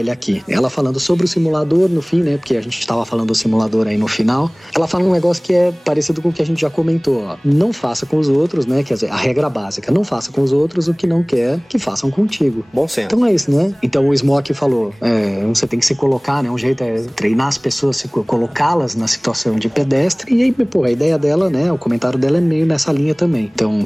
ele aqui. Ela falando sobre o simulador no fim, né? Porque a gente estava falando do simulador aí no final. Ela fala um negócio que é parecido com o que a gente já comentou. Ó. Não faça com os outros, né? Quer dizer, a regra básica. Não faça com os outros o que não quer que façam contigo. Bom senso. Então é isso, né? Então o Smoke falou, é, você tem que se colocar, né? Um jeito é treinar as pessoas, colocá-las na situação de pedestre. E aí, pô, a ideia dela, né? O comentário dela é meio nessa linha também. Então,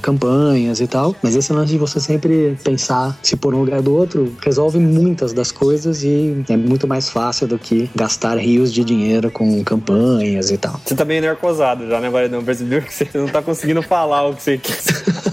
campanhas e tal. Mas esse lance de você sempre pensar se por um lugar do outro resolve muitas das coisas e é muito mais fácil do que gastar rios de dinheiro com campanhas e tal. Você tá meio nercosado já, né, Guaridão? Percebeu que você não tá conseguindo falar o que você quer.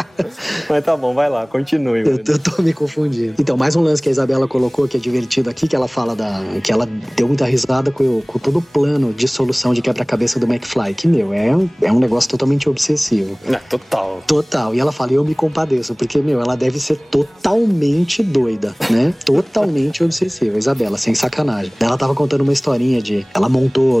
Mas tá bom, vai lá, continue. Eu, eu tô me confundindo. Então, mais um lance que a Isabela colocou que é divertido aqui, que ela fala da. que ela deu muita risada com, com todo o plano de solução de quebra-cabeça do McFly. Que, meu, é, um- é um negócio totalmente obsessivo. Não, total. Total. E ela fala, eu me compadeço, porque, meu, ela deve ser totalmente doida, né? Totalmente obsessiva. Isabela, sem sacanagem. Ela tava contando uma historinha de. Ela montou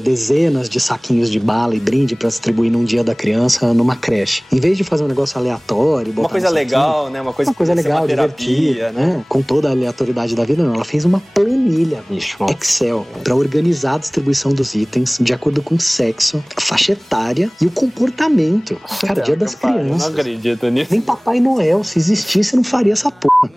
dezenas de saquinhos de bala e brinde pra distribuir num dia da criança numa creche. Em vez de fazer um negócio aleatório, botar coisa legal, né? Uma coisa, uma coisa legal, divertida, né? Com toda a aleatoriedade da vida, não. Ela fez uma planilha, bicho, Excel, pra organizar a distribuição dos itens de acordo com o sexo, a faixa etária e o comportamento. Cara, dia das Pai, eu Não crianças. acredito nisso. Nem Papai Noel, se existisse, não faria essa porra.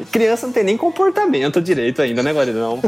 Criança não tem nem comportamento direito ainda, né, Guaridão?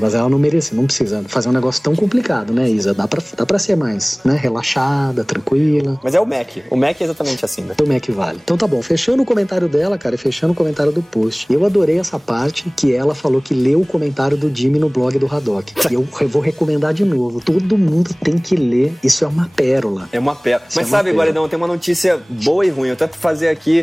Mas ela não merecia, não precisa fazer um negócio tão complicado, né, Isa? Dá pra, dá pra ser mais, né, relaxada, tranquila. Mas é o Mac. O Mac é exatamente assim, né? É que vale? Então tá bom, fechando o comentário dela, cara, e fechando o comentário do post. Eu adorei essa parte que ela falou que leu o comentário do Jimmy no blog do Haddock. E eu vou recomendar de novo. Todo mundo tem que ler. Isso é uma pérola. É uma pérola. Isso Mas é uma sabe, pérola. Guaridão, tem uma notícia boa e ruim. Eu tento fazer aqui,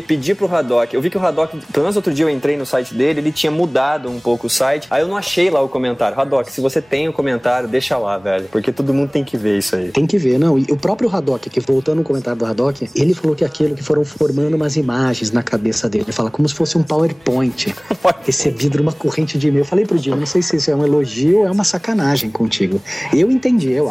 pedir pro Haddock. Eu vi que o Haddock, pelo menos outro dia eu entrei no site dele, ele tinha mudado um pouco o site. Aí eu não achei lá o comentário. Haddock, se você tem o comentário, deixa lá, velho. Porque todo mundo tem que ver isso aí. Tem que ver, não. E o próprio Haddock, aqui, voltando no comentário do Haddock, ele falou que aquilo que foram formando umas imagens na cabeça dele. Ele fala como se fosse um PowerPoint recebido numa corrente de e-mail. Eu falei pro Jimmy, não sei se isso é um elogio ou é uma sacanagem contigo. Eu entendi, eu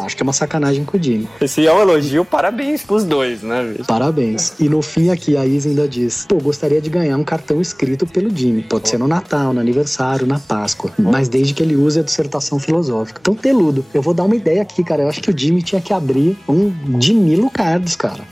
acho que é uma sacanagem com o Jimmy. Esse é um elogio, parabéns pros dois, né, bicho? Parabéns. E no fim aqui, a Isa ainda diz: Pô, gostaria de ganhar um cartão escrito pelo Jimmy. Pode ser no Natal, no aniversário, na Páscoa. Mas desde que ele use a dissertação filosófica. Então, teludo, eu vou dar uma ideia aqui, cara. Eu acho que o Jimmy tinha que abrir um Dimilo Cards, cara.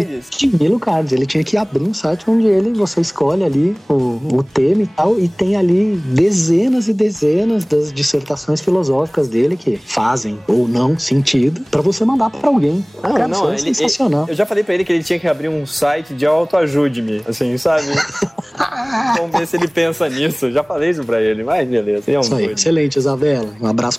Ele, Cards. Dimilo Cards. Ele tinha que abrir um site onde ele, você escolhe ali o, o tema e tal, e tem ali dezenas e dezenas das dissertações filosóficas dele que fazem ou não sentido pra você mandar pra alguém. Não, cara, não, é ele- sensacional. Eu já falei pra ele que ele tinha que abrir um site de autoajude-me, assim, sabe? Vamos ver se ele pensa nisso. Já falei isso pra ele, mas beleza. Ele é um Isso aí. doido. Excelente, Isabela. Um abraço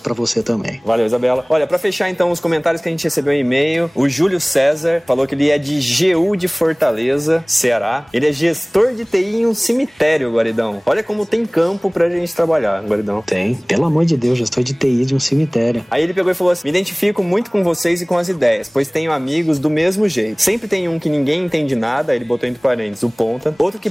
pra você também. Valeu, Isabela. Olha, pra fechar então os comentários que a gente recebeu em e-mail, o Júlio César falou que ele é de GU de Fortaleza, Ceará. Ele é gestor de TI em um cemitério, Guaridão. Olha como tem campo pra gente trabalhar, Guaridão. Tem. Pelo amor de Deus, gestor de TI de um cemitério. Aí ele pegou e falou assim: Me identifico muito com vocês e com as ideias, pois tenho amigos do mesmo jeito. Sempre tem um que ninguém entende nada, ele botou entre parênteses o ponta. Outro que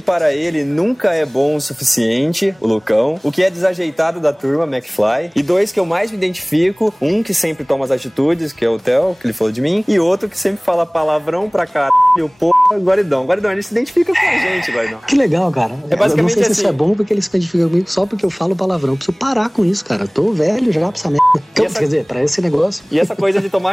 para ele nunca é bom o suficiente, o Lucão. O que é desajeitado da turma, McFly. E dois que eu mais me identifico: um que sempre toma as atitudes, que é o Theo, que ele falou de mim, e outro que sempre fala palavrão pra caralho, porra, Guaridão. Guaridão, ele se identifica com a gente, Guaridão. Que legal, cara. É basicamente eu não sei se assim. isso é bom porque ele se identifica comigo só porque eu falo palavrão. Eu preciso parar com isso, cara. Eu tô velho já pra essa merda. Então, essa- Quer dizer, pra esse negócio. E essa coisa de tomar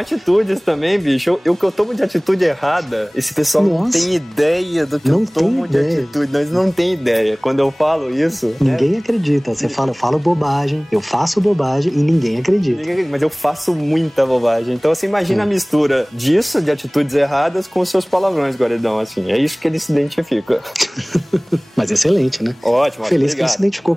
atitudes também, bicho. Eu, que eu tomo de atitude errada, esse pessoal não Nossa. tem ideia do que Não eu tomo de ideia. atitude. Nós não tem ideia. Quando eu falo isso, né? Ninguém acredita. Você fala, eu falo bobagem, eu faço bobagem e ninguém acredita. Ninguém acredita, Mas eu faço muita bobagem. Então, você imagina a mistura disso, de atitudes erradas, com os seus palavrões, Guaridão. Assim, é isso que ele se identifica. Mas excelente, né? Ótimo, Feliz que ele obrigado. se identificou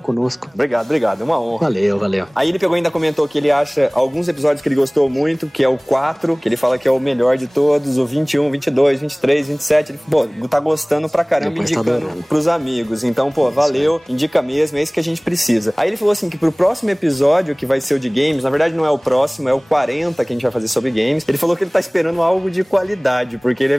conosco. Obrigado, obrigado. É uma honra. Valeu, valeu. Aí ele pegou e ainda comentou que ele acha alguns episódios que ele gostou muito, que é o 4, que ele fala que é o melhor de todos, o 21, 22, 23, 27. Ele, pô, tá gostando pra caramba, Depois tá indicando adorando. pros amigos. Então, pô, valeu, indica mesmo, é isso que a gente precisa. Aí ele falou assim que pro próximo episódio, que vai ser o de games, na verdade não é o próximo, é o 40 que a gente vai fazer sobre games. Ele falou que ele tá esperando algo de qualidade, porque ele é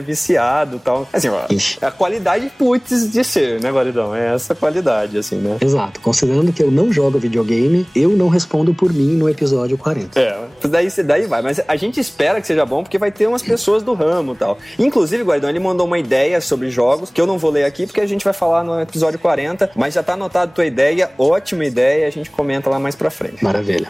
viciado e tal. Assim, ó, Ixi. A qualidade putz de ser, né, Guaridão? É essa qualidade, assim, né? Exato. Considerando que eu não jogo videogame, eu não respondo por mim no episódio 40. É, daí, daí vai. Mas a gente espera que seja bom porque vai ter umas pessoas do ramo e tal. Inclusive, Guardão, ele mandou uma ideia sobre jogos que eu não vou ler aqui porque a gente vai falar no episódio 40. Mas já tá anotado tua ideia, ótima ideia, a gente comenta lá mais pra frente. Maravilha.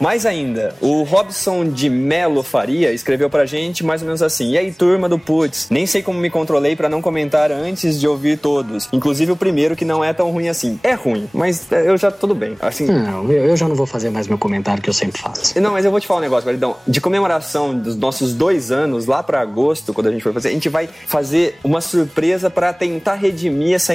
Mais ainda, o Robson de Melo Faria escreveu pra gente mais ou menos assim: E aí, turma do Putz? Nem sei como me controlei pra não comentar antes de ouvir todos. Inclusive o primeiro, que não é tão ruim assim. É ruim, mas é, eu já tudo bem. Assim, Não, eu, já não vou fazer mais meu comentário que eu sempre faço. não, mas eu vou te falar um negócio, Guaridão. De comemoração dos nossos dois anos, lá pra agosto, quando a gente for fazer, a gente vai fazer uma surpresa pra tentar redimir essa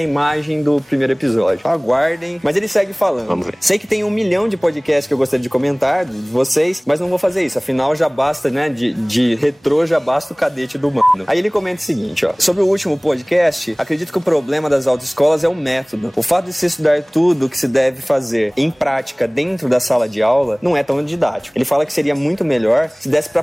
imagem do primeiro episódio. Aguardem. Mas ele segue falando. Vamos ver. Sei que tem um milhão de podcasts que eu gostaria de comentar, de vocês, mas não vou fazer isso. Afinal, já basta, né? De, de retrô, já basta o cadete do mano. Aí ele comenta o seguinte, ó. Sobre o último podcast, acredito que o problema das autoescolas é o método. O fato de se estudar tudo o que se deve fazer em prática dentro da sala de aula não é tão didático. Ele fala que seria muito melhor se desse pra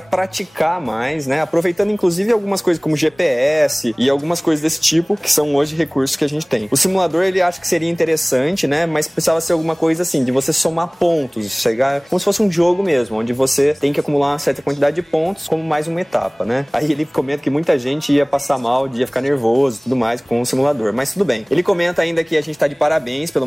praticar mais, né? Aproveitando inclusive algumas coisas como GPS e algumas coisas desse tipo, que são hoje recursos que a gente tem. O simulador ele acha que seria interessante, né? Mas precisava ser alguma coisa assim, de você somar pontos, chegar como se fosse um jogo mesmo, onde você tem que acumular uma certa quantidade de pontos como mais uma etapa, né? Aí ele comenta que muita gente ia passar mal, ia ficar nervoso tudo mais com o simulador, mas tudo bem. Ele comenta ainda que a gente tá de parabéns pelo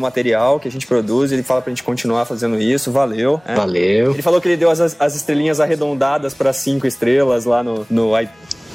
material que a gente produz, ele fala pra gente continuar fazendo isso, valeu. né? Valeu. Ele falou que ele deu as, as estrelinhas arredondadas para cinco estrelas lá no, no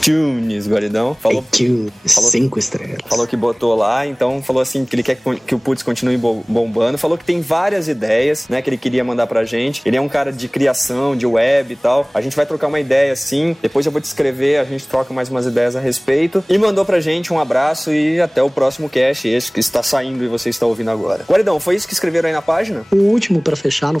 iTunes, Guaridão. Falou, IQ, cinco estrelas. falou que botou lá, então falou assim que ele quer que, que o Putz continue bo- bombando. Falou que tem várias ideias, né, que ele queria mandar pra gente. Ele é um cara de criação, de web e tal. A gente vai trocar uma ideia assim. Depois eu vou te escrever, a gente troca mais umas ideias a respeito. E mandou pra gente um abraço e até o próximo cast, esse que está saindo e você está ouvindo agora. Guaridão, foi isso que escreveram aí na página? O último pra fechar no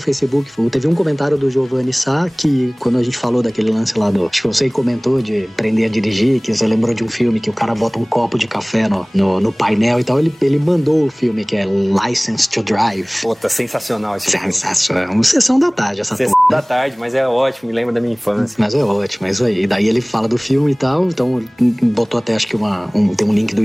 Facebook, foi- teve um comentário do Giovanni Sá que quando a gente falou daquele lance lá do, acho que você comentou de aprender a dirigir, que você lembrou de um filme que o cara bota um copo de café no, no, no painel e tal, ele, ele mandou o filme que é License to Drive. Puta, sensacional esse filme. Sensacional. Uma sessão da tarde essa Sessão porra. da tarde, mas é ótimo, me lembra da minha infância. Mas é ótimo, é isso aí. E daí ele fala do filme e tal, então botou até acho que uma, um, tem um link do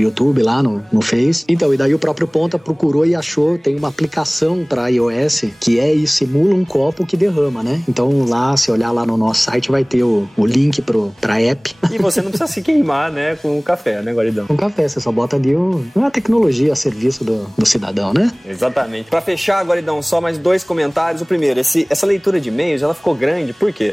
YouTube lá no, no Face. Então, e daí o próprio Ponta procurou e achou, tem uma aplicação para iOS que é e simula um copo que derrama, né? Então lá, se olhar lá no nosso site, vai ter o, o link pro, pra app. E você não precisa se queimar, né, com o café, né, Guaridão? Um café, você só bota ali o, a tecnologia a serviço do, do cidadão, né? Exatamente. Pra fechar, Guaridão, só mais dois comentários. O primeiro, esse, essa leitura de e-mail e-mails, ela ficou grande. Por quê?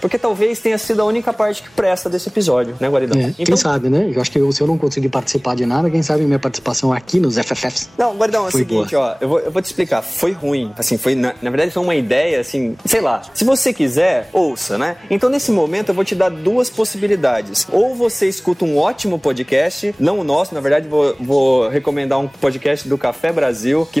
Porque talvez tenha sido a única parte que presta desse episódio, né, Guaridão? É, Quem sabe, né? Eu acho que eu- se eu não conseguir participar de nada, quem sabe minha participação aqui nos FFFs. Não, Guardão, é o seguinte, ó, eu vou, eu vou te explicar. Foi ruim. Assim, foi. Na, na verdade, foi uma ideia, assim, sei lá. Se você quiser, ouça, né? Então, nesse momento, eu vou te dar duas possibilidades. Ou você escuta um ótimo podcast, não o nosso, na verdade, vou, vou recomendar um podcast do Café Brasil que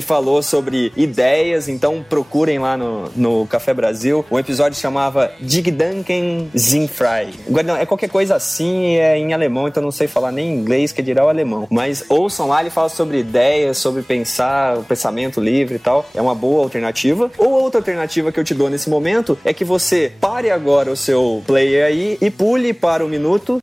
falou sobre ideias. Então, procurem lá no, no Café Brasil. O episódio chamava Dig Duncan Zinfrei. Guardão, é qualquer coisa assim, é em alemão, então não sei falar nem inglês, que dirá o alemão. Mas ouçam lá, ele fala sobre ideias, sobre pensar, o pensamento livre e tal. É uma boa alternativa. Ou outra alternativa que eu te dou nesse momento é que você pare agora o seu player aí e pule para o minuto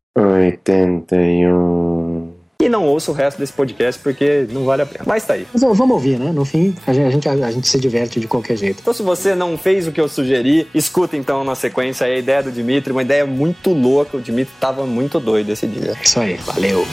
81. e não ouça o resto desse podcast porque não vale a pena. Mas tá aí. Mas ó, vamos ouvir, né? No fim, a gente, a gente, a gente se diverte de qualquer jeito. Então, se você não fez o que eu sugeri, escuta então na sequência aí a ideia do Dimitri, uma ideia muito louca. O Dimitri tava muito doido esse dia. Isso aí, valeu.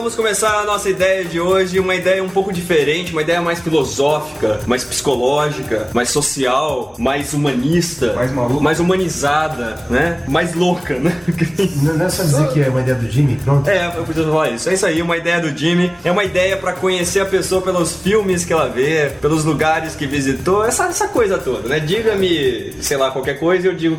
Vamos começar a nossa ideia de hoje, uma ideia um pouco diferente, uma ideia mais filosófica, mais psicológica, mais social, mais humanista, Mais maluca. mais humanizada, né? Mais louca, né? Não é só dizer que é uma ideia do Jimmy, pronto. É, eu podia falar isso. É isso aí, uma ideia do Jimmy. É uma ideia pra conhecer a pessoa pelos filmes que ela vê, pelos lugares que visitou, essa, essa coisa toda, né? Diga-me, sei lá, qualquer coisa e eu digo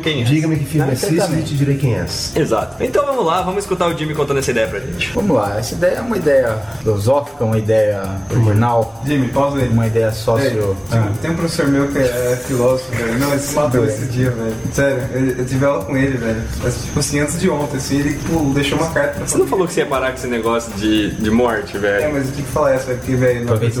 quem é. Diga-me que filme Ah, assiste e te direi quem és. Exato. Então vamos lá, vamos escutar o Jimmy contando essa ideia pra gente. Vamos lá, essa ideia é uma ideia filosófica, uma ideia original, Jimmy, pausa aí. uma ideia Ei, sócio. Jimmy, Tem um professor meu que é filósofo, velho. Não, ele se matou esse dia, velho. Sério, eu, eu tive aula com ele, velho. Mas, tipo assim, antes de ontem, assim, ele tipo, deixou uma carta pra Você não falou que você ia parar com esse negócio de, de morte, É, velho? mas eu tinha que falar essa, velho, porque, velho, não é por esse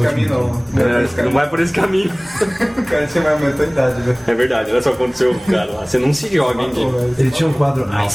caminho, não. Não é esse É, não caminho. vai por esse caminho. O cara tinha mais mentalidade, velho. É verdade, olha só o que aconteceu com o cara lá. Você não se joga, hein, Jimmy? Ele tinha um quadro. Né?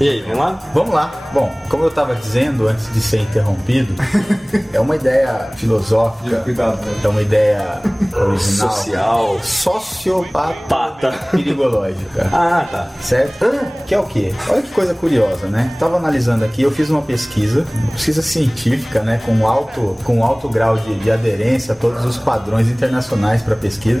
E aí, vamos lá? Vamos lá. Bom, como eu estava dizendo antes de ser interrompido, é uma ideia filosófica, Cuidado, velho. é uma ideia original, Social. sociopata, Pata. perigológica. Ah, tá. Certo? Que é o quê? Olha que coisa curiosa, né? Tava analisando aqui, eu fiz uma pesquisa, uma pesquisa científica, né? Com alto, com alto grau de, de aderência a todos os padrões internacionais para pesquisa.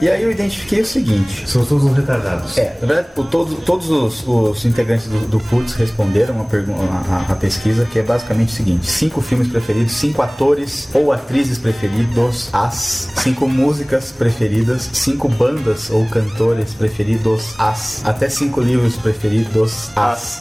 E aí eu identifiquei o seguinte: São todos uns retardados. é, na verdade, o- todos, todos os, os integrantes do, do PUTS responderam pergunta, a, a pesquisa, que é basicamente o seguinte: cinco filmes preferidos, cinco atores ou atrizes preferidos, as, cinco músicas preferidas, cinco bandas ou cantores preferidos, as, até cinco livros preferidos, as,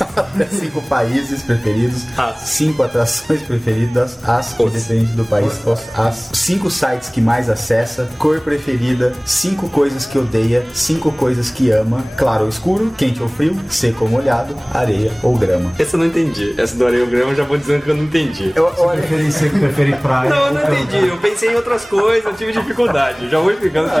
até cinco países preferidos, As. cinco atrações preferidas, as, independente do país, os, as, cinco sites que mais acessa, cor preferida, cinco coisas que odeia, cinco coisas que ama, claro ou escuro, quente ou frio, seco ou molhado, areia ou grama. Essa eu não entendi. Essa do Areia Grama eu já vou dizendo que eu não entendi. Eu, Você prefere, você prefere praia? Não, eu não entendi. Eu pensei em outras coisas, eu tive dificuldade. Já vou explicando, eu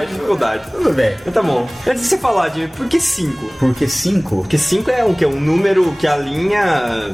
tive dificuldade. tudo bem. Mas tá bom. Antes de você falar, de por que 5? Porque cinco Porque 5 é um, que é um número que a linha.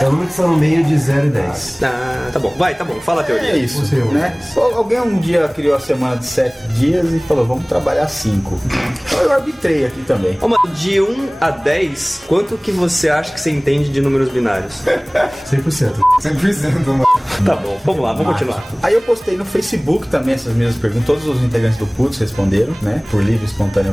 É o número que está no meio de 0 e 10. Ah, tá bom. Vai, tá bom. Fala a teoria. É isso, Você, né? Al- Alguém um dia criou a semana de sete dias e falou, vamos trabalhar cinco. Então eu arbitrei aqui também. Ô, mano, de 1 a 10, quanto que você acha que você entende de números binários? 100%. 100%, mano. Tá bom, vamos lá, vamos continuar. Aí eu postei no Facebook também essas mesmas perguntas. Todos os integrantes do PUTS responderam, né? Por livre e espontânea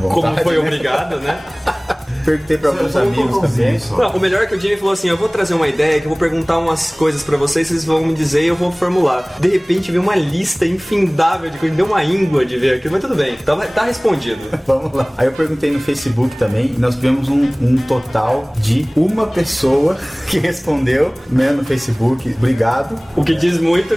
vontade. Como foi né? obrigado, né? Perguntei pra alguns não amigos também. isso. Não, o melhor é que o Jimmy falou assim: eu vou trazer uma ideia, que eu vou perguntar umas coisas pra vocês, vocês vão me dizer e eu vou formular. De repente veio uma lista infindável de coisas, deu uma íngua de ver aquilo, mas tudo bem, tá, tá respondido. Vamos lá. Aí eu perguntei no Facebook também. e Nós tivemos um, um total de uma pessoa que respondeu né, no Facebook. Obrigado. O que diz muito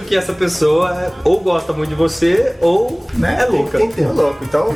que essa pessoa é- ou gosta muito de você ou Né? é louca. Tem tempo. É louco. Então,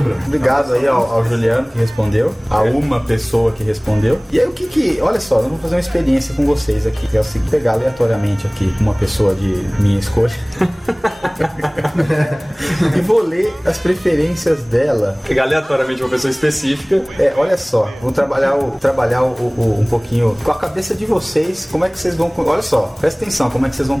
obrigado aí ao, ao Juliano que respondeu, a uma pessoa que respondeu. E aí o que que, olha só, eu vou fazer uma experiência com vocês aqui, que é o seguinte, pegar aleatoriamente aqui uma pessoa de minha escolha e vou ler as preferências dela. Pegar aleatoriamente uma pessoa específica. É, olha só, vou trabalhar, o, trabalhar o, o- um pouquinho com a cabeça de vocês, como é que vocês vão, olha só, presta atenção, como é que vocês vão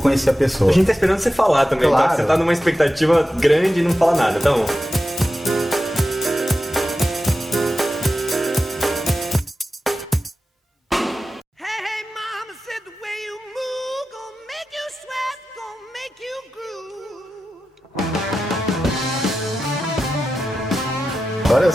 conhecer a pessoa. A gente tá esperando você falar também, Claro. tá? Que você tá numa expectativa grande e não fala nada. Então,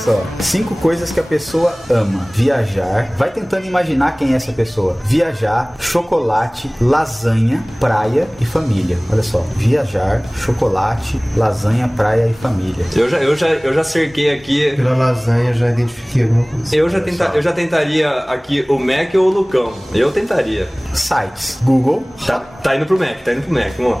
só, cinco coisas que a pessoa ama: viajar. Vai tentando imaginar quem é essa pessoa. Viajar, chocolate, lasanha, praia e família. Olha só, viajar, chocolate, lasanha, praia e família. Eu já, eu já, eu já cerquei aqui. Pela lasanha já identifiquei alguma coisa. Eu já, tenta, eu já tentaria aqui o Mac ou o Lucão. Eu tentaria. Sites: Google, Tá, tá indo pro Mac, tá indo pro Mac, vamos lá.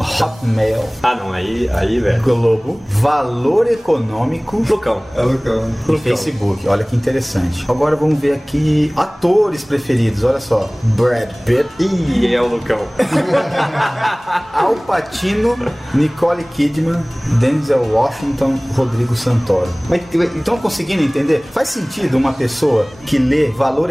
Hotmail, Ah não, aí, aí, velho. Globo, Valor Econômico Lucão. É Lucão. e Facebook. Olha que interessante. Agora vamos ver aqui atores preferidos. Olha só: Brad Pitt, Ih, é o Lucão. Al Pacino, Nicole Kidman, Denzel Washington, Rodrigo Santoro. Mas estão conseguindo entender? Faz sentido uma pessoa que lê valor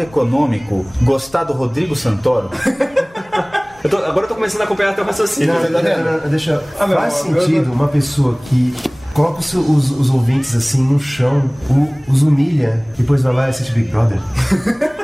econômico gostar do Rodrigo Santoro? Eu tô- agora eu tô começando a acompanhar teu raciocínio. Não, tá não, não, não, deixa. Ah, meu, faz sentido uma pessoa que coloca os, os, os ouvintes assim no chão, o- os humilha, e depois vai lá e assiste Big Brother.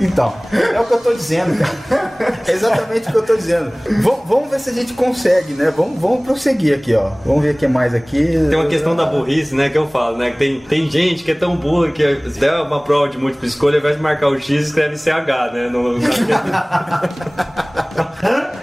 Então, é o que eu tô dizendo, cara. É exatamente o que eu tô dizendo. Vam- vamos ver se a gente consegue, né? Vamos, vamos prosseguir aqui, ó. Vamos ver o que mais aqui. Tem uma questão da burrice, né, que eu falo, né? Que tem, tem gente que é tão burra que se der uma prova de múltipla escolha, ao invés de marcar o X, escreve CH, né? No...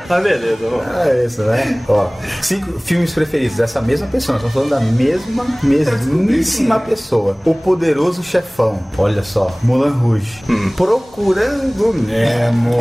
Mas beleza, vamos. É isso, né? Ó, cinco filmes preferidos dessa mesma pessoa. Estamos falando da mesma, mesmíssima pessoa. O Poderoso Chefão. Olha só. Mulan Rouge. Procurando Nemo.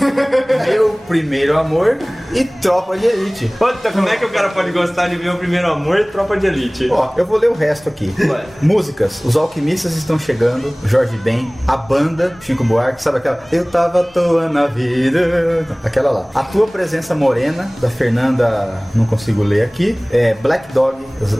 Meu Primeiro Amor e Tropa de Elite. Puta, como é que o cara pode gostar de o primeiro amor e tropa de elite? Ó, eu vou ler o resto aqui. Vai. Músicas. Os Alquimistas estão chegando. Jorge Ben. A banda. Chico Buarque. Sabe aquela? Eu tava à toa na vida. Aquela lá. A Tua Presença Morena. Da Fernanda. Não consigo ler aqui. É Black Dog.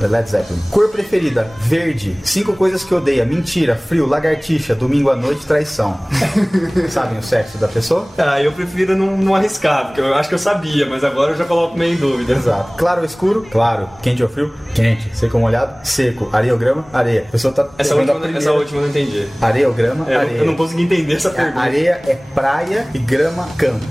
Led Zeppelin. Cor preferida. Verde. Cinco coisas que odeia. Mentira. Frio. Lagartixa. Domingo à noite. Traição. Sabem o sexo da pessoa? Ah, eu prefiro não, não arriscar, porque eu acho que eu sabia, mas agora eu já coloco meio em dúvida. Exato. Claro ou escuro? Claro. Quente ou frio? Quente. Seco ou molhado? Seco. Areia ou grama? Areia. A pessoa tá Essa a última, essa última eu não entendi. Areia ou grama? É, eu- areia. eu não consegui entender essa A- pergunta. Areia é praia e grama campo.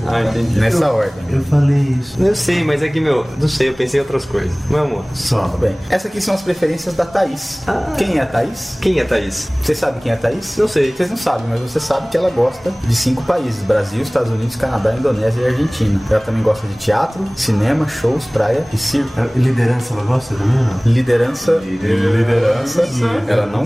Ah, entendi. Nessa ordem. Eu falei isso. Eu sei, mas é que, meu, não sei, eu pensei em outras coisas. Meu amor, Só. Tudo bem. Essas aqui são as preferências da Thaís. Quem é a Thaís? quem é Thaís? Você sabe quem é a Thaís? Não sei. Vocês não sabem, mas você sabe que ela gosta de cinco países: Brasil, Estados Unidos, Canadá, Indonésia e Argentina. Ela também gosta de teatro, cinema, shows, praia e circo. A Liderança, ela gosta também não? Liderança. Liderança. Ela não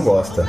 gosta.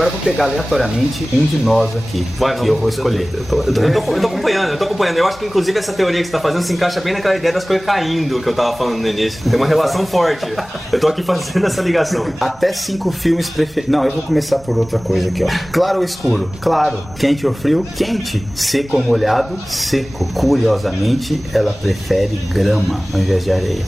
Agora eu vou pegar aleatoriamente um de nós aqui. Vai, que eu vou escolher. Eu tô, eu, tô, eu tô- eu tô acompanhando, eu tô acompanhando. Eu acho que inclusive essa teoria que você tá fazendo se encaixa bem naquela ideia das coisas caindo que eu tava falando no início. Tem uma relação forte. Eu tô aqui fazendo essa ligação. Até cinco filmes preferidos. Não, eu vou começar por outra coisa aqui, ó. Claro ou escuro? Claro. Quente ou frio? Quente. Seco ou molhado? Seco. Curiosamente, ela prefere grama ao invés de areia.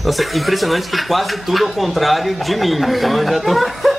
Nossa, impressionante que quase tudo é o contrário de mim. Então eu já tô.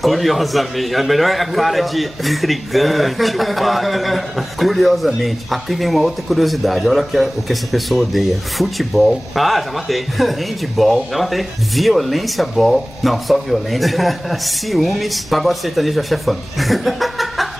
Curiosamente. A melhor é a cara de intrigante, o fato. Curiosamente, aqui vem uma outra curiosidade. Olha que- o que essa pessoa odeia: futebol, Ah, já matei. handball, Já matei. violência ball, não, só violência, ciúmes, pagode sertanejo axé funk.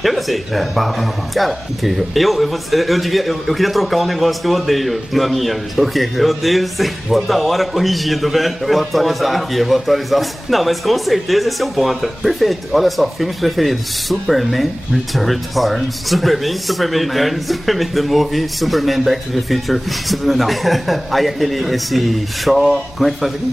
Eu já sei. É, barra, barra, barra. Cara, incrível. Eu, eu, vou- eu, devia, eu, eu queria trocar um negócio que eu odeio na minha. O quê? Eu odeio ser Vou toda hora corrigido, velho. Eu vou atualizar aqui, eu vou atualizar. Não, mas com certeza esse é o ponta. Perfeito. Olha só, filmes preferidos: Superman Returns. Returns. Superman, Superman Eterno, Superman. The Movie, Superman Back to the Future, Superman, não. Aí aquele, esse Shaw, como é que faz aqui?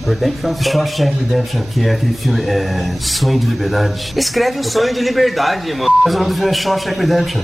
Redemption? Shawshank Redemption, que é aquele filme é, Sonho de Liberdade. Escreve o sonho de liberdade, mano. Mas o nome do filme é Shawshank Redemption.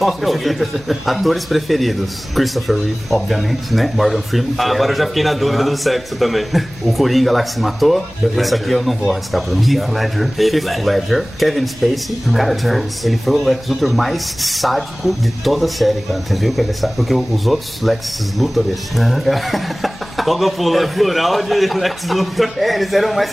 Ah, é horrível. Atores preferidos: Christopher Reeve, obviamente, né? Morgan Freeman. Ah, é agora eu já fiquei na dúvida do sexo também. O Coringa lá que se matou. Esse aqui eu não vou arriscar Heath pronunciar. Ledger. Heath Ledger, Kevin Spacey, cara, ele Returns. foi, ele foi o Lex Luthor mais sádico de toda a série, cara. Você viu que ele é sádico? Porque os outros Lex Luthores Qual que é o plural de Lex Luthor? É, eles eram mais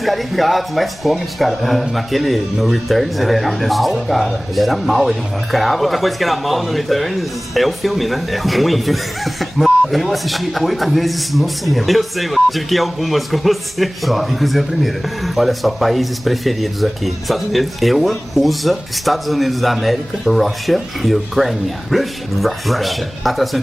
caricatos, mais cômicos, cara. Naquele, no Returns, ele É, era ele é mal, cara. Ele era mal, ele crava. Outra coisa que era mal no Returns é o filme, né? É ruim. Eu assisti oito vezes no cinema. Eu sei, mano. Tive que ir algumas com você. Só, inclusive a primeira. Olha só, países preferidos aqui. Estados Unidos. EUA, USA, Estados Unidos da América, Rússia e Ucrânia. Russia? Rússia. Russia. Atrações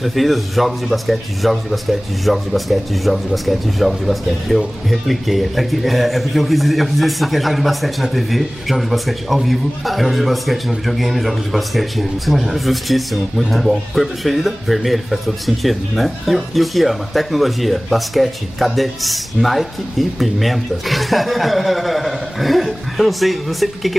preferidas, jogos de basquete, jogos de basquete, jogos de basquete, jogos de basquete, jogos de basquete. Eu repliquei aqui. É, que, é, é porque eu quis, dizer- eu quis dizer assim que é jogo de basquete na TV, jogos de basquete ao vivo, jogos de basquete no videogame, jogos de basquete. Você imagina? Justíssimo, muito bom. Cor preferida? Vermelho, faz todo sentido, né? E, o- e o que ama? Tecnologia, basquete, cadetes, Nike e pimenta. Eu não sei, não sei porque que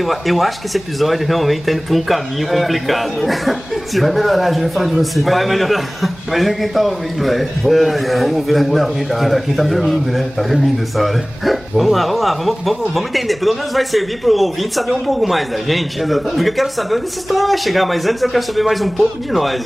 eu, eu acho que esse episódio realmente tá indo por um caminho complicado. Vai melhorar, a gente vai falar de você. Vai melhorar. Imagina quem tá ouvindo, velho. Vamos, vamos ver um Não, outro quem, quem cara tá, quem tá aqui, ó. dormindo, né? Tá dormindo essa hora. Vamos lá, vamos lá, vamos, vamos, vamos entender. Pelo menos vai servir pro ouvinte saber um pouco mais da gente. Exatamente. Porque eu quero saber onde essa história vai chegar, mas antes eu quero saber mais um pouco de nós.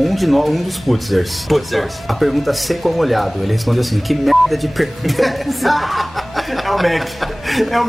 Um de nós, um dos putzers. Putzers. A pergunta seco ou molhado? Ele respondeu assim: Que merda de pergunta é essa? É o Mac. É o.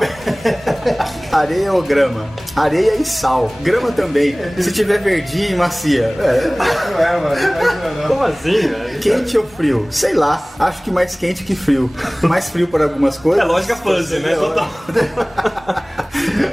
Areia ou grama? Areia e sal. Grama também. Se tiver verdinha e macia. É. Não é, mano. Não, não, Como assim, velho? Quente ou frio? Sei lá. Acho que mais quente que frio. Mais frio para algumas coisas. É lógica fuzzy, né? Total.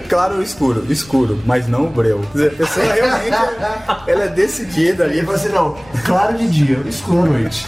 Claro ou escuro? Escuro, mas não breu. Quer dizer, a pessoa realmente ela é decidida ali. falou assim, não, claro de dia, escuro à noite.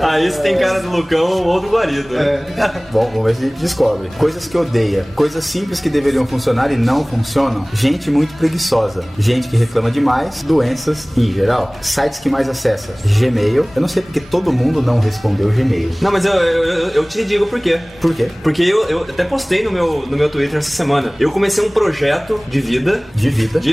Aí você tem cara do Lucão ou do Guarido. né? Bom, vamos ver se a gente descobre. Coisas que odeia. Coisas simples que deveriam funcionar e não funcionam. Gente muito preguiçosa. Gente que reclama demais. Doenças em geral. Sites que mais acessa. Gmail. Eu não sei porque todo mundo não respondeu Gmail. Não, mas eu, eu, eu- eu te digo por quê. Por quê? Porque eu, eu até postei no meu, no meu Twitter essa semana. Eu comecei um projeto de vida. De vida. De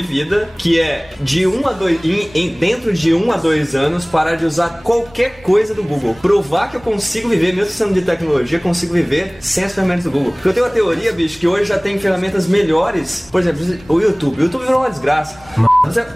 vida, que é de um a dois. Em, em- dentro de um a dois anos, parar de usar qualquer coisa do Google. Provar que eu consigo viver, mesmo sendo de tecnologia, consigo viver sem as ferramentas do Google. Porque eu tenho uma teoria, bicho, que hoje já tem ferramentas melhores. Por exemplo, o YouTube. O YouTube virou uma desgraça.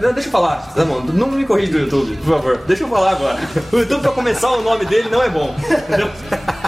Não, deixa eu falar? Não me corrija do YouTube, por favor. Deixa eu falar agora. O YouTube, pra começar, o nome dele não é bom. Entendeu?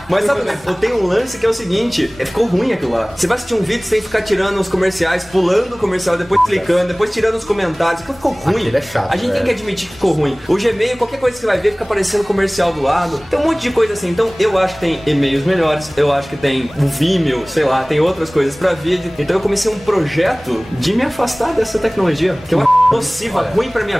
Mas sabe, eu tenho um lance que é o seguinte: é, ficou ruim aquilo lá. Você vai assistir um vídeo, você tem que ficar tirando os comerciais, pulando o comercial, depois clicando, depois tirando os comentários. Aquilo ficou ruim. Aquilo é chato, A gente tem é. que admitir que ficou ruim. O Gmail, qualquer coisa que você vai ver, fica aparecendo comercial do lado. Tem um monte de coisa assim. Então eu acho que tem e-mails melhores, eu acho que tem o Vimeo, sei lá, tem outras coisas pra vídeo. Então eu comecei um projeto de me afastar dessa tecnologia, que eu acho nociva, ruim pra minha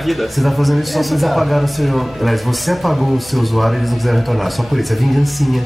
vida. Você tá fazendo isso só porque eles apagaram o seu. Aliás, você apagou o seu usuário e eles não quiseram retornar. Só por isso. É vingancinha.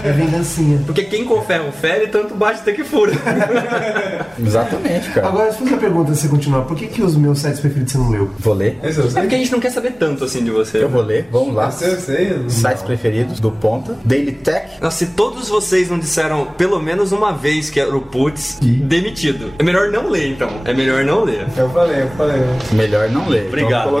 É, vingancinha. Porque quem com ferro fere, tanto bate até que fura. Exatamente, cara. Agora, se fosse a pergunta se você continuar, por que, que os meus sites preferidos você não leu? Vou ler. Eu É sei. porque a gente não quer saber tanto assim de você. Eu vou ler. Vamos lá. Esse eu sei. Sites preferidos do Ponta. Daily Tech. Nossa, se todos vocês não disseram pelo menos uma vez que era o putz, demitido. É melhor não ler, então. É melhor não ler. Eu falei, eu falei. Melhor não ler. Obrigado, Vamos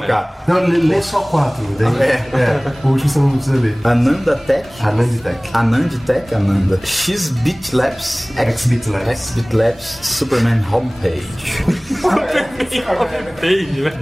colocar. Não, lê, lê só quatro. Daí, é. O último você não precisa ler. Ananda Tech. Anand Tech. Anand Tech, Ananda. X-Bit Labs. X-Bit Labs. X-Bit Labs Superman Homepage. Page, né?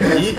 E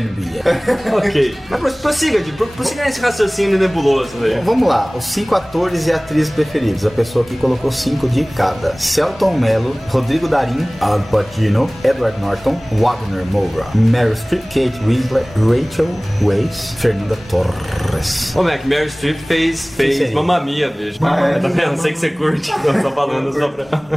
NBA. ok. Mas pro- prossiga, Di, pro- prossiga nesse raciocínio nebuloso aí. Vamos lá, os cinco atores e atrizes preferidos. A pessoa aqui colocou cinco de cada: Celton Mello, Rodrigo Darim, Al Pacino, Edward Norton, Wagner Moura, Meryl Streep, Kate Winslet, Rachel Weisz, Fernanda Torres. Ô, Mac, Mary Streep fez, fez aí. Mamma Mia, bicho. Ah, é? tá vendo? Sei que você curte. Eu tô falando só pra...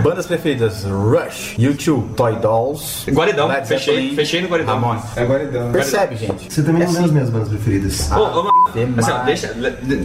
Bandas preferidas: Rush, U2, Toy Dolls, Guaridão. Fechei, fechei no Guaridão. Ramones. É guaridão. Percebe, gente? Você também É não leu as minhas bandas preferidas. Ô, ô, Ave Assim, ó, Maria. deixa.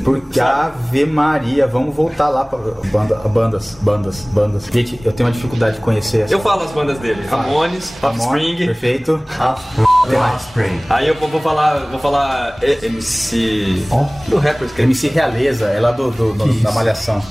Porque Ave Maria, vamos voltar lá pra banda, bandas, bandas, bandas. Gente, eu tenho uma dificuldade de conhecer essa. Eu falo as bandas dele: Ramones, Offspring. Perfeito. Offspring. Aí eu vou, vou falar, vou falar E- MC do Rappers que MC Realeza, é lá do, do- do- da Malhação.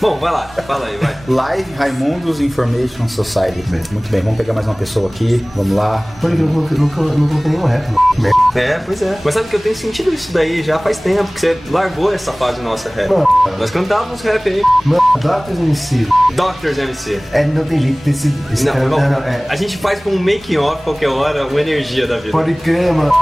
Bom, vai lá, fala aí, vai. Live Raimundos Information Society. Muito bem, vamos pegar mais uma pessoa aqui. Vamos lá. Olha que eu nunca, nunca, nunca coloquei nenhum rap, mano. É, pois é. Mas sabe que eu tenho sentido isso daí já faz tempo, que você largou essa fase nossa rap. Mano. Nós cantávamos rap aí. Mano, Doctors MC. Doctors MC. É, não tem jeito desse. Esse Não, cara, não, não, não, é. A gente faz com um making off qualquer hora, uma energia da vida. Pode crer, mano.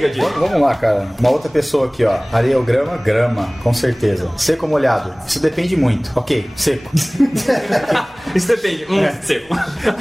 Prossiga, Vamos lá, cara. Uma outra pessoa aqui, ó. Areia ou grama? Grama, com certeza. Seco ou molhado? Isso depende muito. Ok, seco. Isso depende. Um É. seco.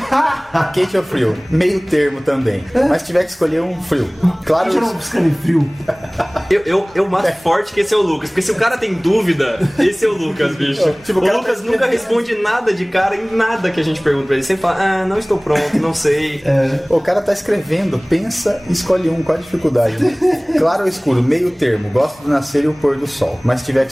Quente ou frio? Meio termo também. Mas se tiver que escolher um frio. Claro, eu piscando em frio. Eu, eu, eu mato forte que esse é o Lucas. Porque se o cara tem dúvida, esse é o Lucas, bicho. Tipo, o o cara Lucas tá nunca responde nada de cara em nada que a gente pergunta pra ele. Sempre fala, ah, não estou pronto, não sei. o cara tá escrevendo, pensa e escolhe um. Qual a dificuldade? Né? Claro ou escuro? Meio termo. Gosto do nascer e o pôr do sol. Mas se tiver que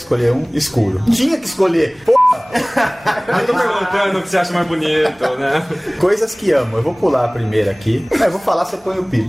escolher um, escuro. Tinha que escolher. Pô, Eu tô perguntando o que você acha mais bonito, né? coisas que amo. Eu vou pular a primeira aqui. Mas eu vou falar, você põe o pi.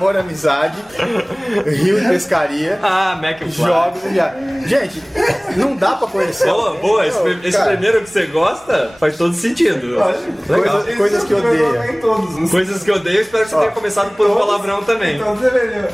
Amor, amizade, rio e pescaria, Ah, McFly. jogos e já. Gente, não dá pra conhecer. Boa, boa. Esse, esse cara, primeiro que você gosta faz todo sentido. Legal. Coisas, coisas que todos. Não sei. Coisas que eu odeio, espero que você tenha começado por um palavrão também. Então.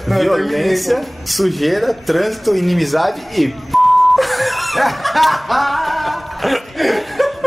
Não, eu Violência, sujeira, trânsito, inimizade e.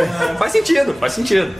Faz sentido, faz sentido.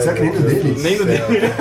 Será que nem do deles? Nem no dele.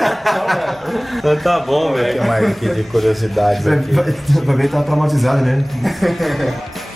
Então tá bom, O que velho. mais aqui de curiosidades Vai, vai, vai ver que tá traumatizado, né?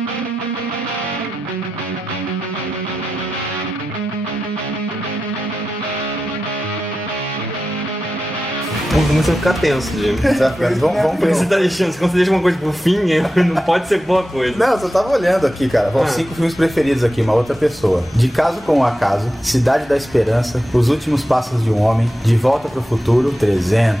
Pô, começa a ficar tenso, Jimmy. Tá ficando- Vamos, vamos Porque você pra... tá deixando, quando você deixa uma coisa pro fim, não pode ser boa coisa. Não, eu só tava olhando aqui, cara. Ó, Ah. Cinco filmes preferidos aqui, uma outra pessoa. De Caso com o Acaso, Cidade da Esperança, Os Últimos Passos de um Homem, De Volta pro Futuro, 300.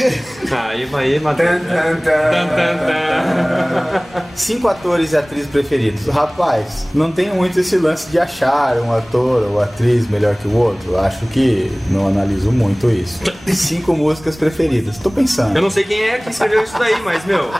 Aí vai. Tan, tan, tan. Cinco atores e atrizes preferidos. Rapaz, não tenho muito esse lance de achar um ator ou atriz melhor que o outro. Acho que não analiso muito isso. Cinco músicas preferidas. Tô pensando. Eu não sei quem é que escreveu isso daí, mas, meu,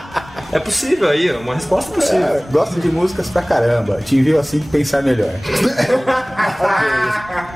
é possível aí, uma resposta possível. É, gosto de músicas pra caramba. Te envio assim que pensar melhor.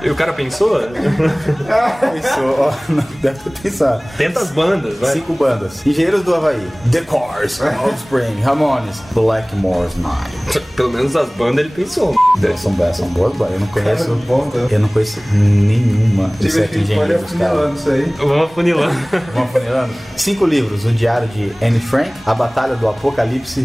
E o cara pensou? Pensou, ó, não deve ter pensado. Tenta as bandas, vai. Cinco bandas. Engenheiros do Havaí. The Cars, Offspring, Ramones, Blackmore's Night. Pelo menos as bandas ele pensou. São, boas- são boas bandas. Eu não conheço. bom, tá? Eu não conheço nenhuma Tive sete que engenheiros, cara. afunilando isso aí. Vamos afunilando. Vamos afunilando? Cinco livros: O Diário de Anne Frank, A Batalha do Apocalipse,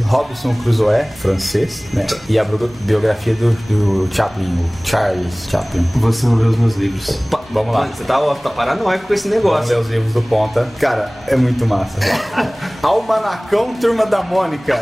Robinson Crusoe, francês, né? E a bio- biografia do, do Chaplin, o Charles Chaplin. Você não leu os meus livros. Vamos lá. Mano, você tá, tá paranoico com esse Vamos negócio. ler os livros do Ponta. Cara, é muito massa. Almanacão Turma da Mônica.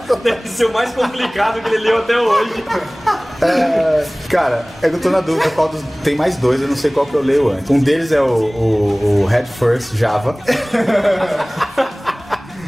Deve ser o mais complicado que ele leu até hoje. É, cara, é que eu tô na dúvida qual dos. Tem mais dois, eu não sei qual que eu leio antes. Um deles é o, o, o Head First Java.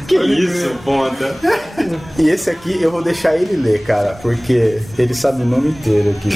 Que isso, ponta. E esse aqui eu vou deixar ele ler, cara, porque ele sabe o nome inteiro aqui.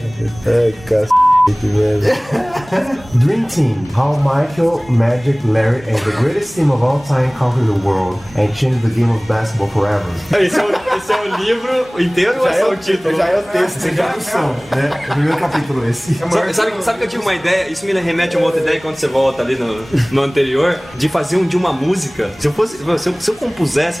Ai, cacete. Dream Team. How Michael, Magic, Larry, and the greatest team of all time conquered the world and changed the game of basketball forever. Esse é o, esse é o livro inteiro ou é só o título? Já é o texto. Introdução, né? O primeiro capítulo esse. Sabe, sabe, sabe que eu tive uma ideia? Isso me remete a uma outra ideia quando você volta ali no, no anterior, de fazer um de uma música. Se eu fosse, se eu, se eu compusesse,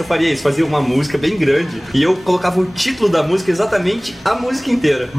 eu faria isso, fazia uma música bem grande e eu colocava o título da música exatamente a música inteira.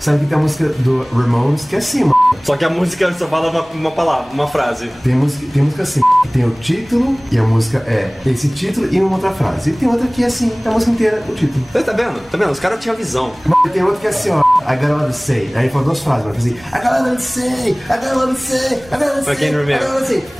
Sabe que tem a música do Ramones que é assim, mano. Só que a música só fala uma, uma palavra, uma frase. Tem música, tem música assim, que tem o título e a música é esse título e uma outra frase. E tem outra que é assim, a música inteira, o título. Você tá vendo? Tá vendo? Os caras tinham visão. Mas tem outra que é assim, ó. I got a lot to say. Aí fala duas frases, mas assim, I got a lot to say, I got a lot to say, I got a lot to say. I can't remember.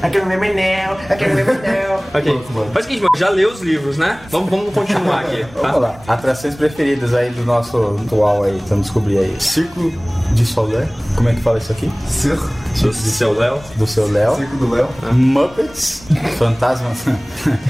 I can't remember now, I can't remember now. Ok. Pronto, o seguinte, mano, já leu os livros, né? Vamos, vamos continuar aqui. Vamos Tá? lá. Atrações preferidas aí do nosso atual aí, vamos descobrir aí. Círculo de Soler. Como é que fala isso aqui? Circo, Seu, seu Léo. Do seu Léo. circo do Léo. Muppets, Fantasma,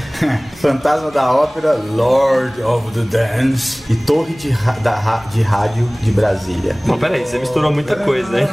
Fantasma da Ópera, Lord of the Dance e Torre de, ra- da, ra- de Rádio de Brasília. Não, peraí, você misturou muita coisa, hein?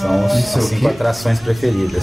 São é as o cinco atrações preferidas.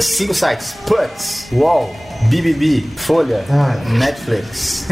Cinco sites: Putz, Wall, BBB, Folha, Ai. Netflix.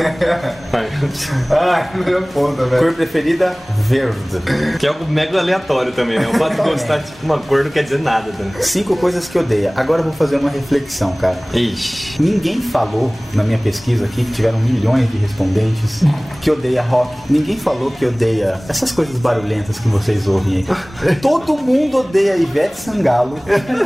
Ai, meu ponta, velho. Cor preferida: verde. Que é algo mega aleatório também, né? O fato de gostar de uma cor não quer dizer nada, né? Cinco coisas que odeia. Agora eu vou fazer uma reflexão, cara. Ixi. Ninguém falou na minha pesquisa aqui, que tiveram milhões de respondentes, que odeia rock. Ninguém falou que odeia essas coisas barulhentas que vocês ouvem aí. Todo mundo odeia Ivete Sangalo,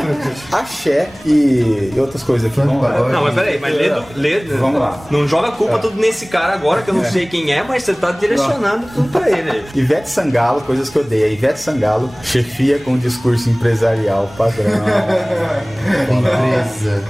Axé e, e outras coisas aqui. Vamos lá. Não, mas peraí, mas lê, do- lê Vamos lá. Não joga a culpa tudo nesse cara agora, que eu não sei quem é, mas você tá direcionando tudo pra ele aí. Ivete Sangalo, coisas que odeia. Ivete Sangalo chefia com discurso empresarial padrão. Empresa.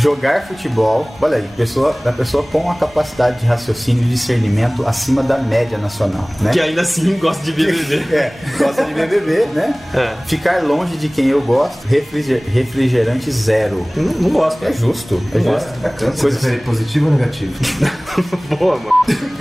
Jogar futebol, olha aí, pessoa, a pessoa com a capacidade de raciocínio e discernimento acima da média nacional, né? Que ainda assim gosta de BBB. É, gosta de BBB, né? É. Ficar longe de quem eu gosto, refriger- refrigerante zero. Não, não gosto. É justo, é justo. Você Coisas... prefere positivo ou negativo? Boa, mano.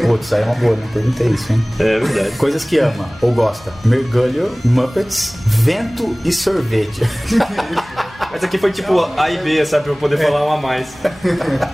Putz, aí é uma boa, não perguntei isso, hein? É verdade. Coisas que ama ou gosta. Mergulho, Muppets, vento e sorvete. Mas aqui foi tipo A e B, sabe? Pra eu poder falar um a mais.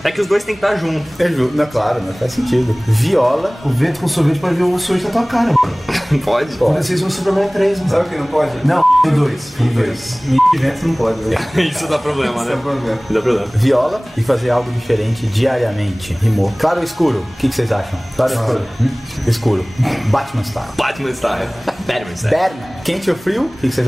É que os dois tem que estar juntos. É justo, não, claro, não faz sentido. Viola, O vento com sorvete pode ver o sorvete na tua cara, mano. Pode? Quando vocês vão Superman 3, mano. Sabe o que não pode? Não, tem dois. Tem dois. Eventos não pode, velho. Isso dá problema, Esse é o né? problema. Dá problema. viola e fazer algo diferente diariamente. Rimou. Claro ou escuro? O que, que vocês acham? Claro ou escuro? Hum? Escuro. Batman Style. Batman Style. Batman Style. Batman. Quente ou frio? O que, que vocês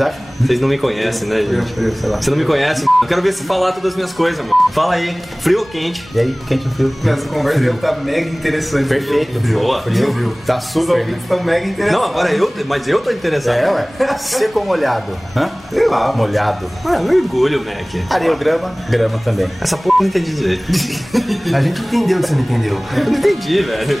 acham? Vocês não me conhecem, né, Eu, gente? eu, sei lá. Você não me conhece, mano. Eu quero ver você falar todas as minhas coisas, mano. Fala aí. Frio ou quente? E aí, quente ou frio? Essa conversa dele tá mega interessante. Perfeito. Boa. Frio. Tá Os super. ouvintes estão mega interessantes. Não, agora eu, mas eu tô interessado. É, ué. Seco ou molhado? Hã? Sei lá, mano. Molhado. Ah, mergulho, Mac. Areia ou grama? Grama também. Essa porra eu não entendi direito. A gente entendeu que você não entendeu. Eu não entendi, velho.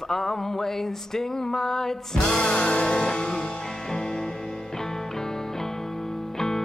If I'm wasting my time,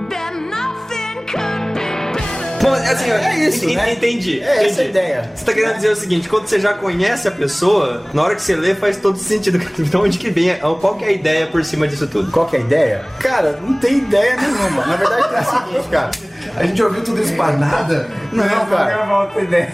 then nothing could be better. Bom, assim, É isso, en- né? Entendi. É essa entendi. a ideia. Você tá querendo dizer o seguinte, quando você já conhece a pessoa, na hora que você lê faz todo sentido. Então onde que vem, qual que é a ideia por cima disso tudo? Qual que é a ideia? Cara, não tem ideia nenhuma. Na verdade, é o seguinte, cara. A gente ouviu tudo isso pra nada? Não, cara. gravar outra ideia.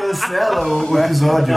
Cancela o, o episódio.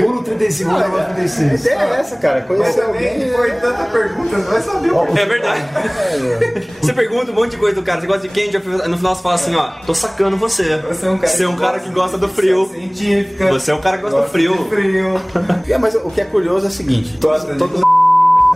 Pulo 35, vamos gravar o A 36. ideia é essa, cara. Mas Conhecer alguém. foi tanta pergunta, você vai saber o É verdade. Você pergunta um monte de coisa do cara, você gosta de quem? No final você fala assim, ó, tô sacando você. Você é um cara, Você é um cara que gosta do frio. Científica. Você é um cara que gosta do frio. frio. É, mas o que é curioso é o seguinte: todos, todos-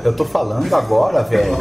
eu tô falando agora, velho.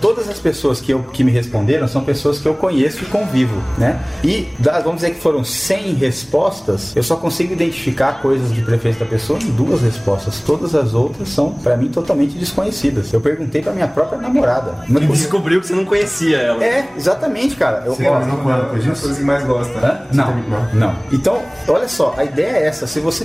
Todas as pessoas que, eu, que me responderam são pessoas que eu conheço e convivo, né? E das- vamos dizer que foram 100 respostas, eu só consigo identificar coisas de preferência da pessoa em duas respostas. Todas as outras são, pra mim, totalmente desconhecidas. Eu perguntei pra minha própria namorada. E descobriu que você não conhecia ela. É, exatamente, cara. Eu, Você ó, terminou com ela disso? coisas que mais gosta. Hã? Não, não. Então, olha só, a ideia é essa. Se você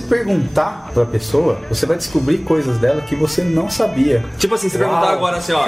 perguntar pra pessoa, você vai descobrir coisas dela que você não sabia. Tipo assim, você perguntar agora assim, ó,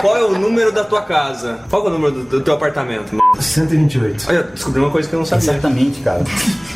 qual é o número da tua casa? Qual é o número do, do teu apartamento? 128. Olha, descobri uma coisa que eu não sabia. Exatamente, cara.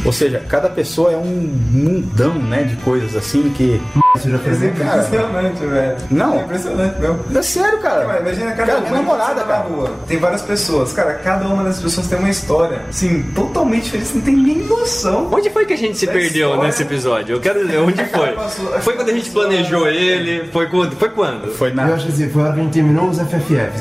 Ou seja, cada pessoa é um mundão, né, de coisas assim que Isso já bem cara. Impressionante, velho. Não. É impressionante, meu. É sério, cara. Cara, imagina cada Cara, minha namorada, você tá na cara. rua. Tem várias pessoas. Cara, cada uma dessas pessoas tem uma história. Assim, totalmente diferente. Você não tem nem noção. Onde foi que a gente se perdeu história. nesse episódio? Eu quero dizer, onde foi? Foi quando a gente planejou ele? Foi quando? Foi quando? Foi Eu na. acho assim, foi a hora que a gente terminou os FFFs.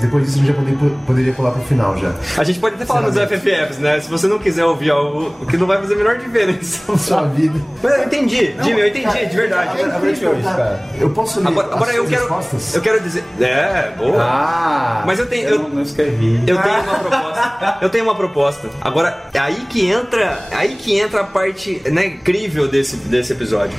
Depois disso a gente já poderia, poderia pular pro final já. A gente pode até falar nos FFFs, né? Se você não quiser ouvir algo que não vai fazer a menor diferença. Sua vida. Mas eu entendi, Jimmy, eu entendi, de verdade. Eu ver isso, cara. Eu posso ler Agora, agora as eu quero. respostas? Eu quero dizer. É, boa. Ah! Mas eu tenho- Eu, eu- não- não escrevi. Eu tenho uma proposta. Eu tenho uma proposta. Agora, é aí que entra, é aí que entra a parte, né, incrível desse, desse episódio.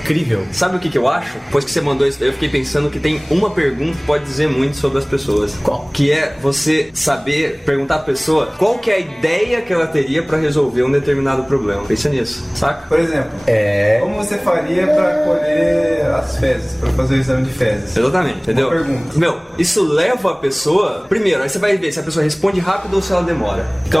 Incrível. Sabe o que, que eu acho? Depois que você mandou isso, eu fiquei pensando que tem uma pergunta pode dizer muito sobre as pessoas. Qual? Que é você saber perguntar à pessoa qual que é a ideia que ela teria pra resolver um determinado problema. Pensa nisso, saca? Por exemplo, É. como você faria pra colher as fezes, pra fazer o exame de fezes? Exatamente, entendeu? pergunta. Meu, isso leva a pessoa. Primeiro, aí você vai ver se a pessoa responde rápido ou se ela demora. Então,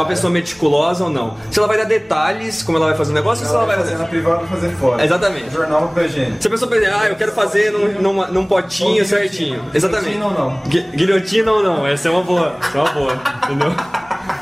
é uma pessoa meticulosa ou não. Se ela vai dar detalhes, como ela vai fazer o negócio, ou se ela vai fazer fazer. na privada fazer fora. Exatamente. Jornal pra gente. Se a pessoa pedir, ah, eu quero fazer num, numa- num potinho certinho. Exatamente. Guilhotina ou não? Gui- Guilhotina ou não? Essa é uma boa. Essa é uma boa. Entendeu?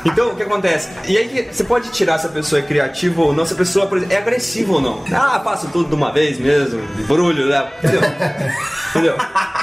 Então, o que acontece? E aí, você pode tirar se a pessoa é criativa ou não, se a pessoa, exemplo, é agressiva ou não. Ah, faço tudo de uma vez mesmo, brulho, né? Entendeu? Entendeu?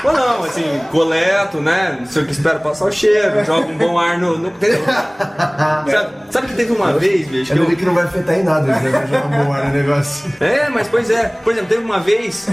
Ou não, assim, coleto, né? Não sei o que espero passar o cheiro, joga um bom ar no. no sabe, sabe que teve uma vez, bicho, que Eu eu, vi que não vai afetar em nada, né? vai jogar boa no negócio. é, mas pois é. Por exemplo, teve uma vez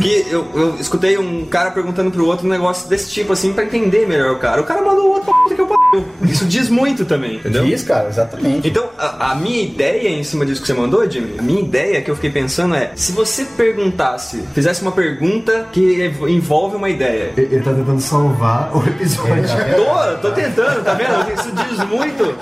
que eu, eu escutei um cara perguntando pro outro um negócio desse tipo, assim, pra entender melhor o cara. O cara mandou o outro pra puta que eu. Isso diz muito também, entendeu? Diz, cara, exatamente. Então, a, a minha ideia em cima disso que você mandou, Jimmy, a minha ideia que eu fiquei pensando é: se você perguntasse, fizesse uma pergunta que envolve uma ideia. Ele ele tá tentando salvar o episódio. Tô, tô tentando, tá vendo? Isso diz muito.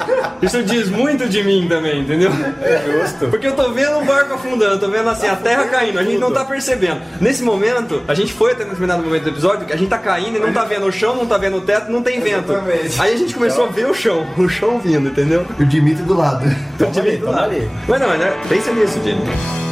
Isso diz muito de mim também, entendeu? É justo. Porque eu tô vendo o barco afundando, tô vendo assim, a terra caindo, a gente não tá percebendo. Nesse momento, a gente foi até no determinado momento do episódio, que a gente tá caindo e não tá vendo o chão, não tá vendo o teto, não tem vento. Exatamente. Aí a gente começou a ver o chão, o chão vindo, entendeu? E o Dimitri do lado. O Jimmy do lado. ali. Mas não, né? Pensa nisso, Jimmy.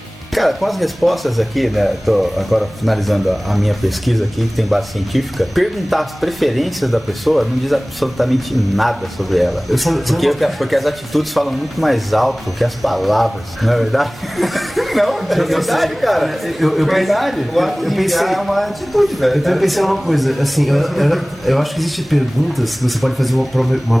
Cara, com as respostas aqui, né? Tô agora finalizando a, a minha pesquisa aqui, que tem base científica. Perguntar as preferências da pessoa não diz absolutamente nada sobre ela. Eu sabe Porque, porque as atitudes falam muito mais alto que as palavras, não é verdade? Não, É verdade, cara. Eu, eu, pensei, o ato eu de pensei, é uma atitude, velho. então eu pensei numa coisa, assim, eu, eu, eu acho que existem perguntas que você pode fazer uma, uma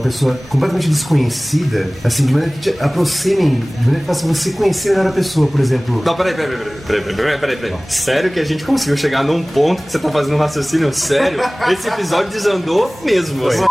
pessoa completamente desconhecida, assim, de maneira que te aproximem, de maneira que faça você conhecer melhor a pessoa, por exemplo. Não, peraí, peraí, peraí, peraí, peraí, peraí, peraí, peraí. Sério que a gente conseguiu chegar num ponto que você tá fazendo um raciocínio sério? Esse episódio desandou mesmo. assim.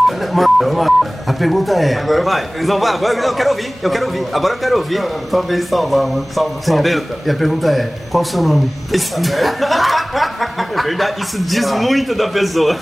A pergunta é. Agora Vai, não vai, agora eu quero ouvir, eu quero ouvir, agora eu quero ouvir. Talvez salvar, mano. Salva, salva. E a pergunta é: qual o seu nome? Isso... é verdade, isso diz muito da pessoa.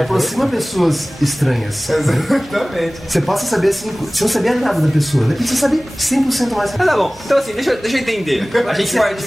Aproxima pessoas estranhas. Exatamente. Você passa a saber assim, você não sabia nada da pessoa, de repente você sabe 100% mais. Mas tá bom, então assim, deixa, eu- deixa eu entender. A gente partiu.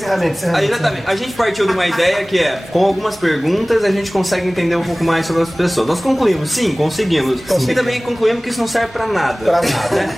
Aí, exatamente. A gente partiu de uma ideia que é, com algumas perguntas, a gente consegue entender um pouco mais sobre as pessoas. Nós concluímos, sim, conseguimos. E também concluímos que isso não serve pra nada. Pra nada. né?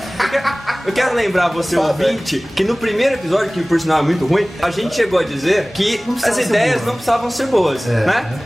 Eu quero, lembrar você, ouvinte, que no primeiro episódio, que por sinal é muito ruim, a gente chegou a dizer que as ideias boa. não precisavam ser boas. Né?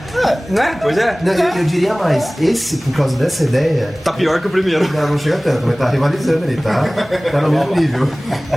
Né? Pois é. Não, eu, eu diria mais, esse, por causa dessa ideia, Tá pior que o primeiro. não, não chega tanto, mas tá rivalizando ali, tá? Tá no mesmo nível.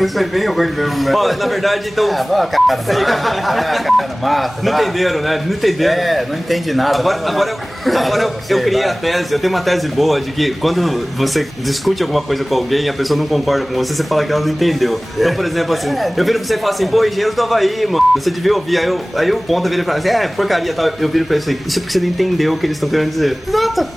Isso foi bem ruim mesmo, né? Ó, na verdade, então. Ah, a cara no mato. Vai a cara no mato. Não vai. entenderam, né? Não entenderam. É, não entende nada. Agora, agora, eu, agora eu, eu criei a tese, eu tenho uma tese boa de que quando você discute alguma coisa com alguém e a pessoa não concorda com você, você fala que ela não entendeu. Então, por exemplo, assim, eu viro pra você e falo assim, pô, engenheiro do Havaí, mano, você devia ouvir. Aí, eu, aí o ponta vira e fala assim, é, porcaria tal. Eu viro pra você, isso é porque você não entendeu o que eles estão querendo dizer. Exato.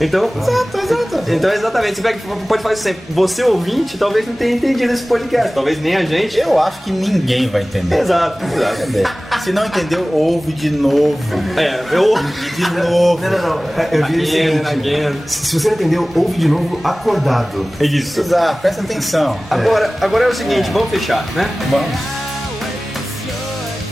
Então, Exato, exato. então exatamente, você pega, pode fazer isso sempre. Você ouvinte, talvez não tenha entendido esse podcast, talvez nem a gente. Eu acho que ninguém vai entender. Exato, exato. Entender. Se não entendeu, ouve de novo. É, eu. E de novo. Não, não, não. Eu diria o Again, seguinte: again. se você não entendeu, ouve de novo acordado. É isso. Exato, presta atenção. Agora, agora é o seguinte, vamos fechar, né? Vamos.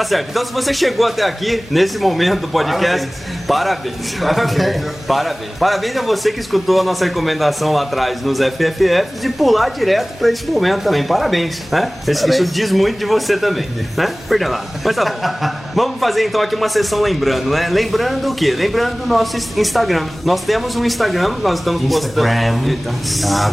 Tá certo. Então, se você chegou até aqui, nesse momento do podcast, parabéns. Parabéns. Parabéns. Parabéns a você que escutou a nossa recomendação lá atrás nos FFFs de pular direto pra esse momento também. Parabéns, né? Isso, isso diz muito de você também, né? Perdão lá. Mas tá bom. Vamos fazer então aqui uma sessão lembrando, né? Lembrando o quê? Lembrando o nosso ins- Instagram. Nós temos um Instagram, nós estamos postando. Instagram. Eita, Nossa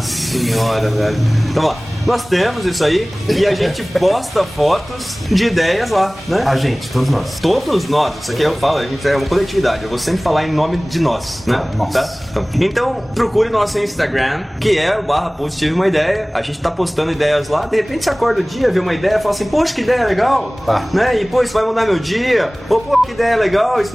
senhora, velho. Então, ó. Nós temos isso aí e a gente posta fotos de ideias lá, né? A gente, todos nós. Todos nós, isso aqui eu falo, a gente é uma coletividade. Eu vou sempre falar em nome de nós, né? Nós. Tá? Então, então, procure nosso Instagram, que é o barra post tive uma ideia. A gente tá postando ideias lá. De repente você acorda o dia, vê uma ideia, fala assim, poxa, que ideia legal, Tá. né? E pô, isso vai mudar meu dia. Ou pô, que ideia legal, isso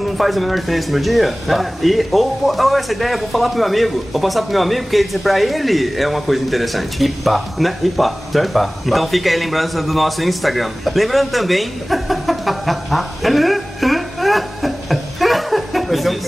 não faz a menor diferença no meu dia, né? E ou pô, oh, essa ideia eu vou falar pro meu amigo, vou passar pro meu amigo, porque pra ele é uma coisa interessante. E pá. Né? E pá, certo? Pá, Então fica aí a lembrança do nosso Instagram. Lembrando também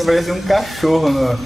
Parecia um, um cachorro no,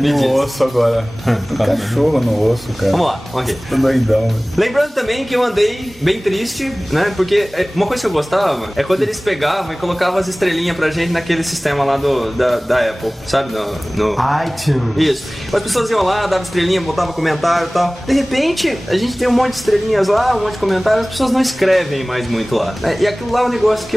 no osso agora. Um cachorro no osso, cara. Vamos lá, ok. Tô doidão, velho. Lembrando também que eu andei bem triste, né? Porque é, uma coisa que eu gostava é quando eles pegavam e colocavam as estrelinhas pra gente naquele sistema lá do, da, da Apple, sabe? No, no- iTunes. Isso. As pessoas iam lá, davam estrelinha, botavam comentário e tal. De repente, a gente tem um monte de estrelinhas lá, um monte de comentários, as pessoas não escrevem mais muito lá. né? E aquilo lá é um negócio que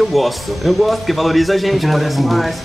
eu gosto. Eu gosto porque valoriza a gente, é parece mais.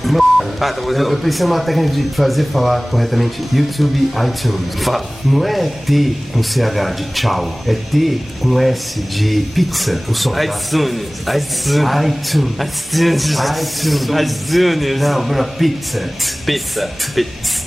Ah, então vou Eu, eu pensei numa técnica de fazer falar corretamente YouTube iTunes. Fala. Não é T com CH de tchau, é T com S de pizza, o som. iTunes. iTunes. iTunes. iTunes. iTunes. iTunes. Não, Bruno, pizza. Pizza. Pizza.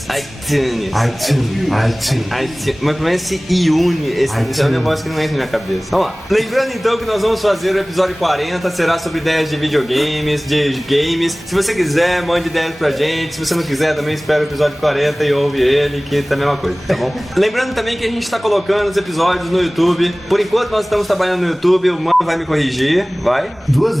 iTunes. iTunes. iTunes. iTunes. Mas pelo menos esse iune, esse, esse é um iTunes. negócio que não entra na minha cabeça. Vamos lá. Lembrando então que nós vamos fazer o episódio 40, será sobre ideias de videogames, de games. Se você quiser, mande ideias pra gente. Se você não quiser, também espera o episódio 40 e ouve ele, que também é uma coisa, tá bom? Lembrando também que a gente tá colocando os episódios no YouTube. Por enquanto nós estamos trabalhando no YouTube, o mano vai me corrigir, vai? Duas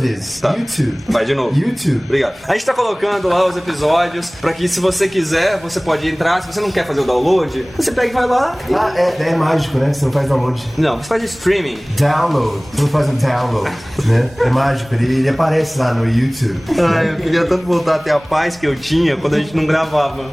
vezes. Tá. YouTube. Vai de novo. YouTube. Obrigado. A gente tá colocando lá os episódios pra que se você quiser, você pode entrar. Se você não quer fazer o download, você pega e vai lá. e- Ah, é, é mágico, né? Você não faz download. Não, você faz streaming. Download. Você não faz um download, né? É mágico. Ele, ele aparece lá no YouTube. Ai, eu queria tanto voltar a ter a paz que eu tinha quando a gente não gravava.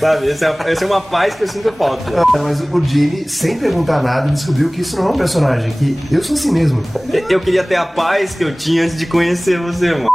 Sabe? Essa é, essa é uma paz que eu sinto falta. Ah, Mas o Jimmy, sem perguntar nada, descobriu que isso não é um personagem, que eu sou assim mesmo. Eu queria ter a paz que eu tinha antes de conhecer você, mano.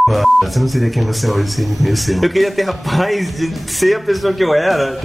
Você não seria quem você é hoje sem me conhecer. Eu queria ter a paz de ser a pessoa que eu era.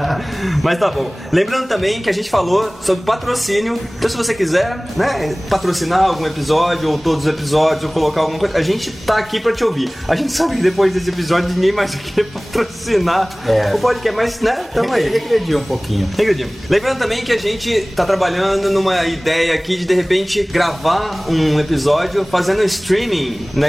Mas tá bom. Lembrando também que a gente falou sobre patrocínio. Então se você quiser, né, patrocinar algum episódio ou todos os episódios ou colocar alguma coisa, a gente tá aqui pra te ouvir. A gente sabe que depois desse episódio ninguém mais querer patrocinar É. o podcast, mas né, tamo aí. Regredir um pouquinho. Regredimos. Lembrando também que a gente tá trabalhando numa ideia aqui de de repente gravar um episódio fazendo streaming na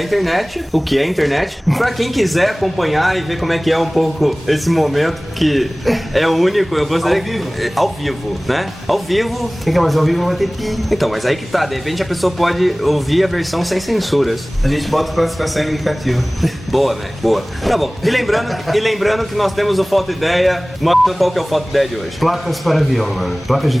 internet, o que é internet, pra quem quiser acompanhar e ver como é que é um pouco esse momento que é único. Eu gostaria Ao vivo. É, ao vivo, né? Ao vivo. Quem quer mais ao vivo vai ter pi. Então, mas aí que tá, de repente a pessoa pode ouvir a versão sem censuras. A gente bota classificação indicativa. Boa, né? Boa. Tá bom. E lembrando, e lembrando que nós temos o Foto Ideia. Mostra qual que é o Foto Ideia de hoje. Placas para avião, mano. Placas de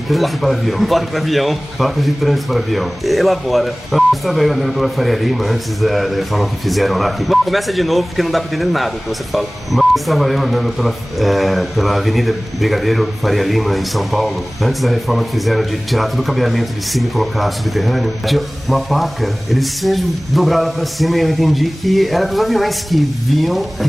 trânsito para avião. Placa para avião. Placas de trânsito para avião. Elabora. Você estava aí andando pela Faria Lima antes da, da reforma que fizeram lá. Que... Bom, Começa de novo porque não dá pra entender nada do que você fala. Mas estava eu andando pela, é, pela Avenida Brigadeiro Faria Lima, em São Paulo, antes da reforma que fizeram de tirar todo o cabeamento de cima e colocar subterrâneo, tinha uma placa, eles simplesmente dobraram pra cima e eu entendi que era para os aviões que vinham e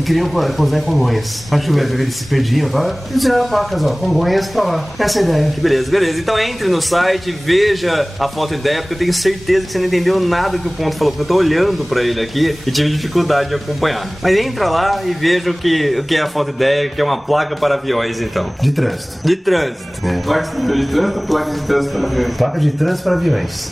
queriam pousar em Congonhas. Acho que eles se perdiam, tá? Eles tiraram placas, ó, Congonhas pra lá. Essa é a ideia. Beleza, beleza. Então entre no site, veja a foto ideia, porque eu tenho certeza que você não entendeu nada que o ponto falou, porque eu tô olhando pra ele aqui e tive dificuldade de acompanhar. Mas entra lá e veja o que, o que é a foto ideia, que é uma placa para aviões, então. De trânsito. De trânsito. Placa de trânsito ou placa de trânsito para ver? Placa de trânsito para aviões.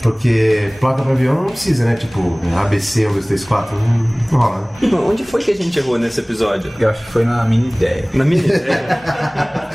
Porque placa para avião não precisa, né? Tipo, ABC, 1, 2, 3, 4. Não, não rola, né? Onde foi que a gente errou nesse episódio? Eu acho que foi na mini ideia. Na minha ideia.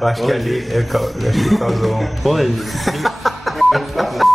Eu acho que ali eu, cau- eu acho que causou um. Olha.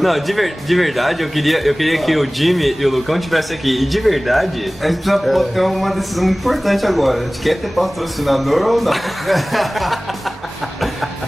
Não, de, ver- de verdade, eu queria, eu queria que o Jimmy e o Lucão tivessem aqui. E de verdade, A gente precisa pô, ter uma decisão muito importante agora. A gente quer ter patrocinador ou não?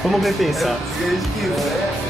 vamos repensar. Se a gente quiser.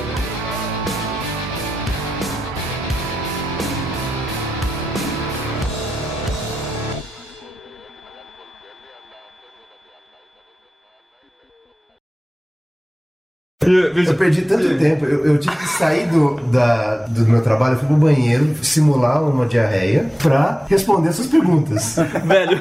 Eu perdi tanto tempo, eu, eu tive que sair do, da, do meu trabalho, eu fui pro banheiro, simular uma diarreia pra responder essas perguntas. Velho,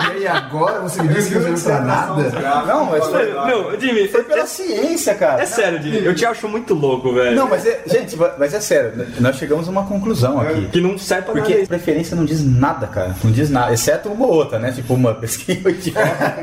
E aí agora você me diz que não serve pra nada? Não, mas foi, meu, Jimmy, foi pela ciência, cara. é sério, Jimmy, eu te acho muito louco, velho. Não, mas é, gente, mas é sério, nós chegamos a uma conclusão aqui. Que não serve pra Porque nada. preferência não diz nada, cara. Não diz nada. Exceto uma ou outra, né? Tipo Muppets, que eu que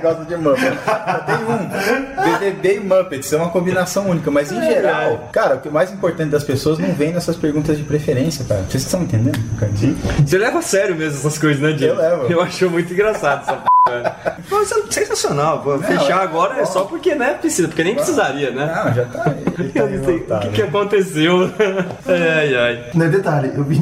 gosta de Muppets. Tem um. BBB e Muppets. É uma combinação única. Mas em geral, cara, o que é mais importante das pessoas não vem nessas perguntas de preferência, cara. Vocês estão entendendo, cara? Sim. Você leva a sério mesmo essas coisas, né, Jimmy? Eu levo. Eu acho muito engraçado essa p, velho. Mas é sensacional, pô. Fechar agora é só porque, né, precisa, porque nem precisaria, né? Não, já tá. não sei o que, que aconteceu. ai, ai. Não é detalhe, eu vim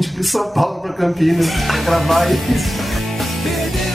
de São Paulo pra Campinas pra gravar isso.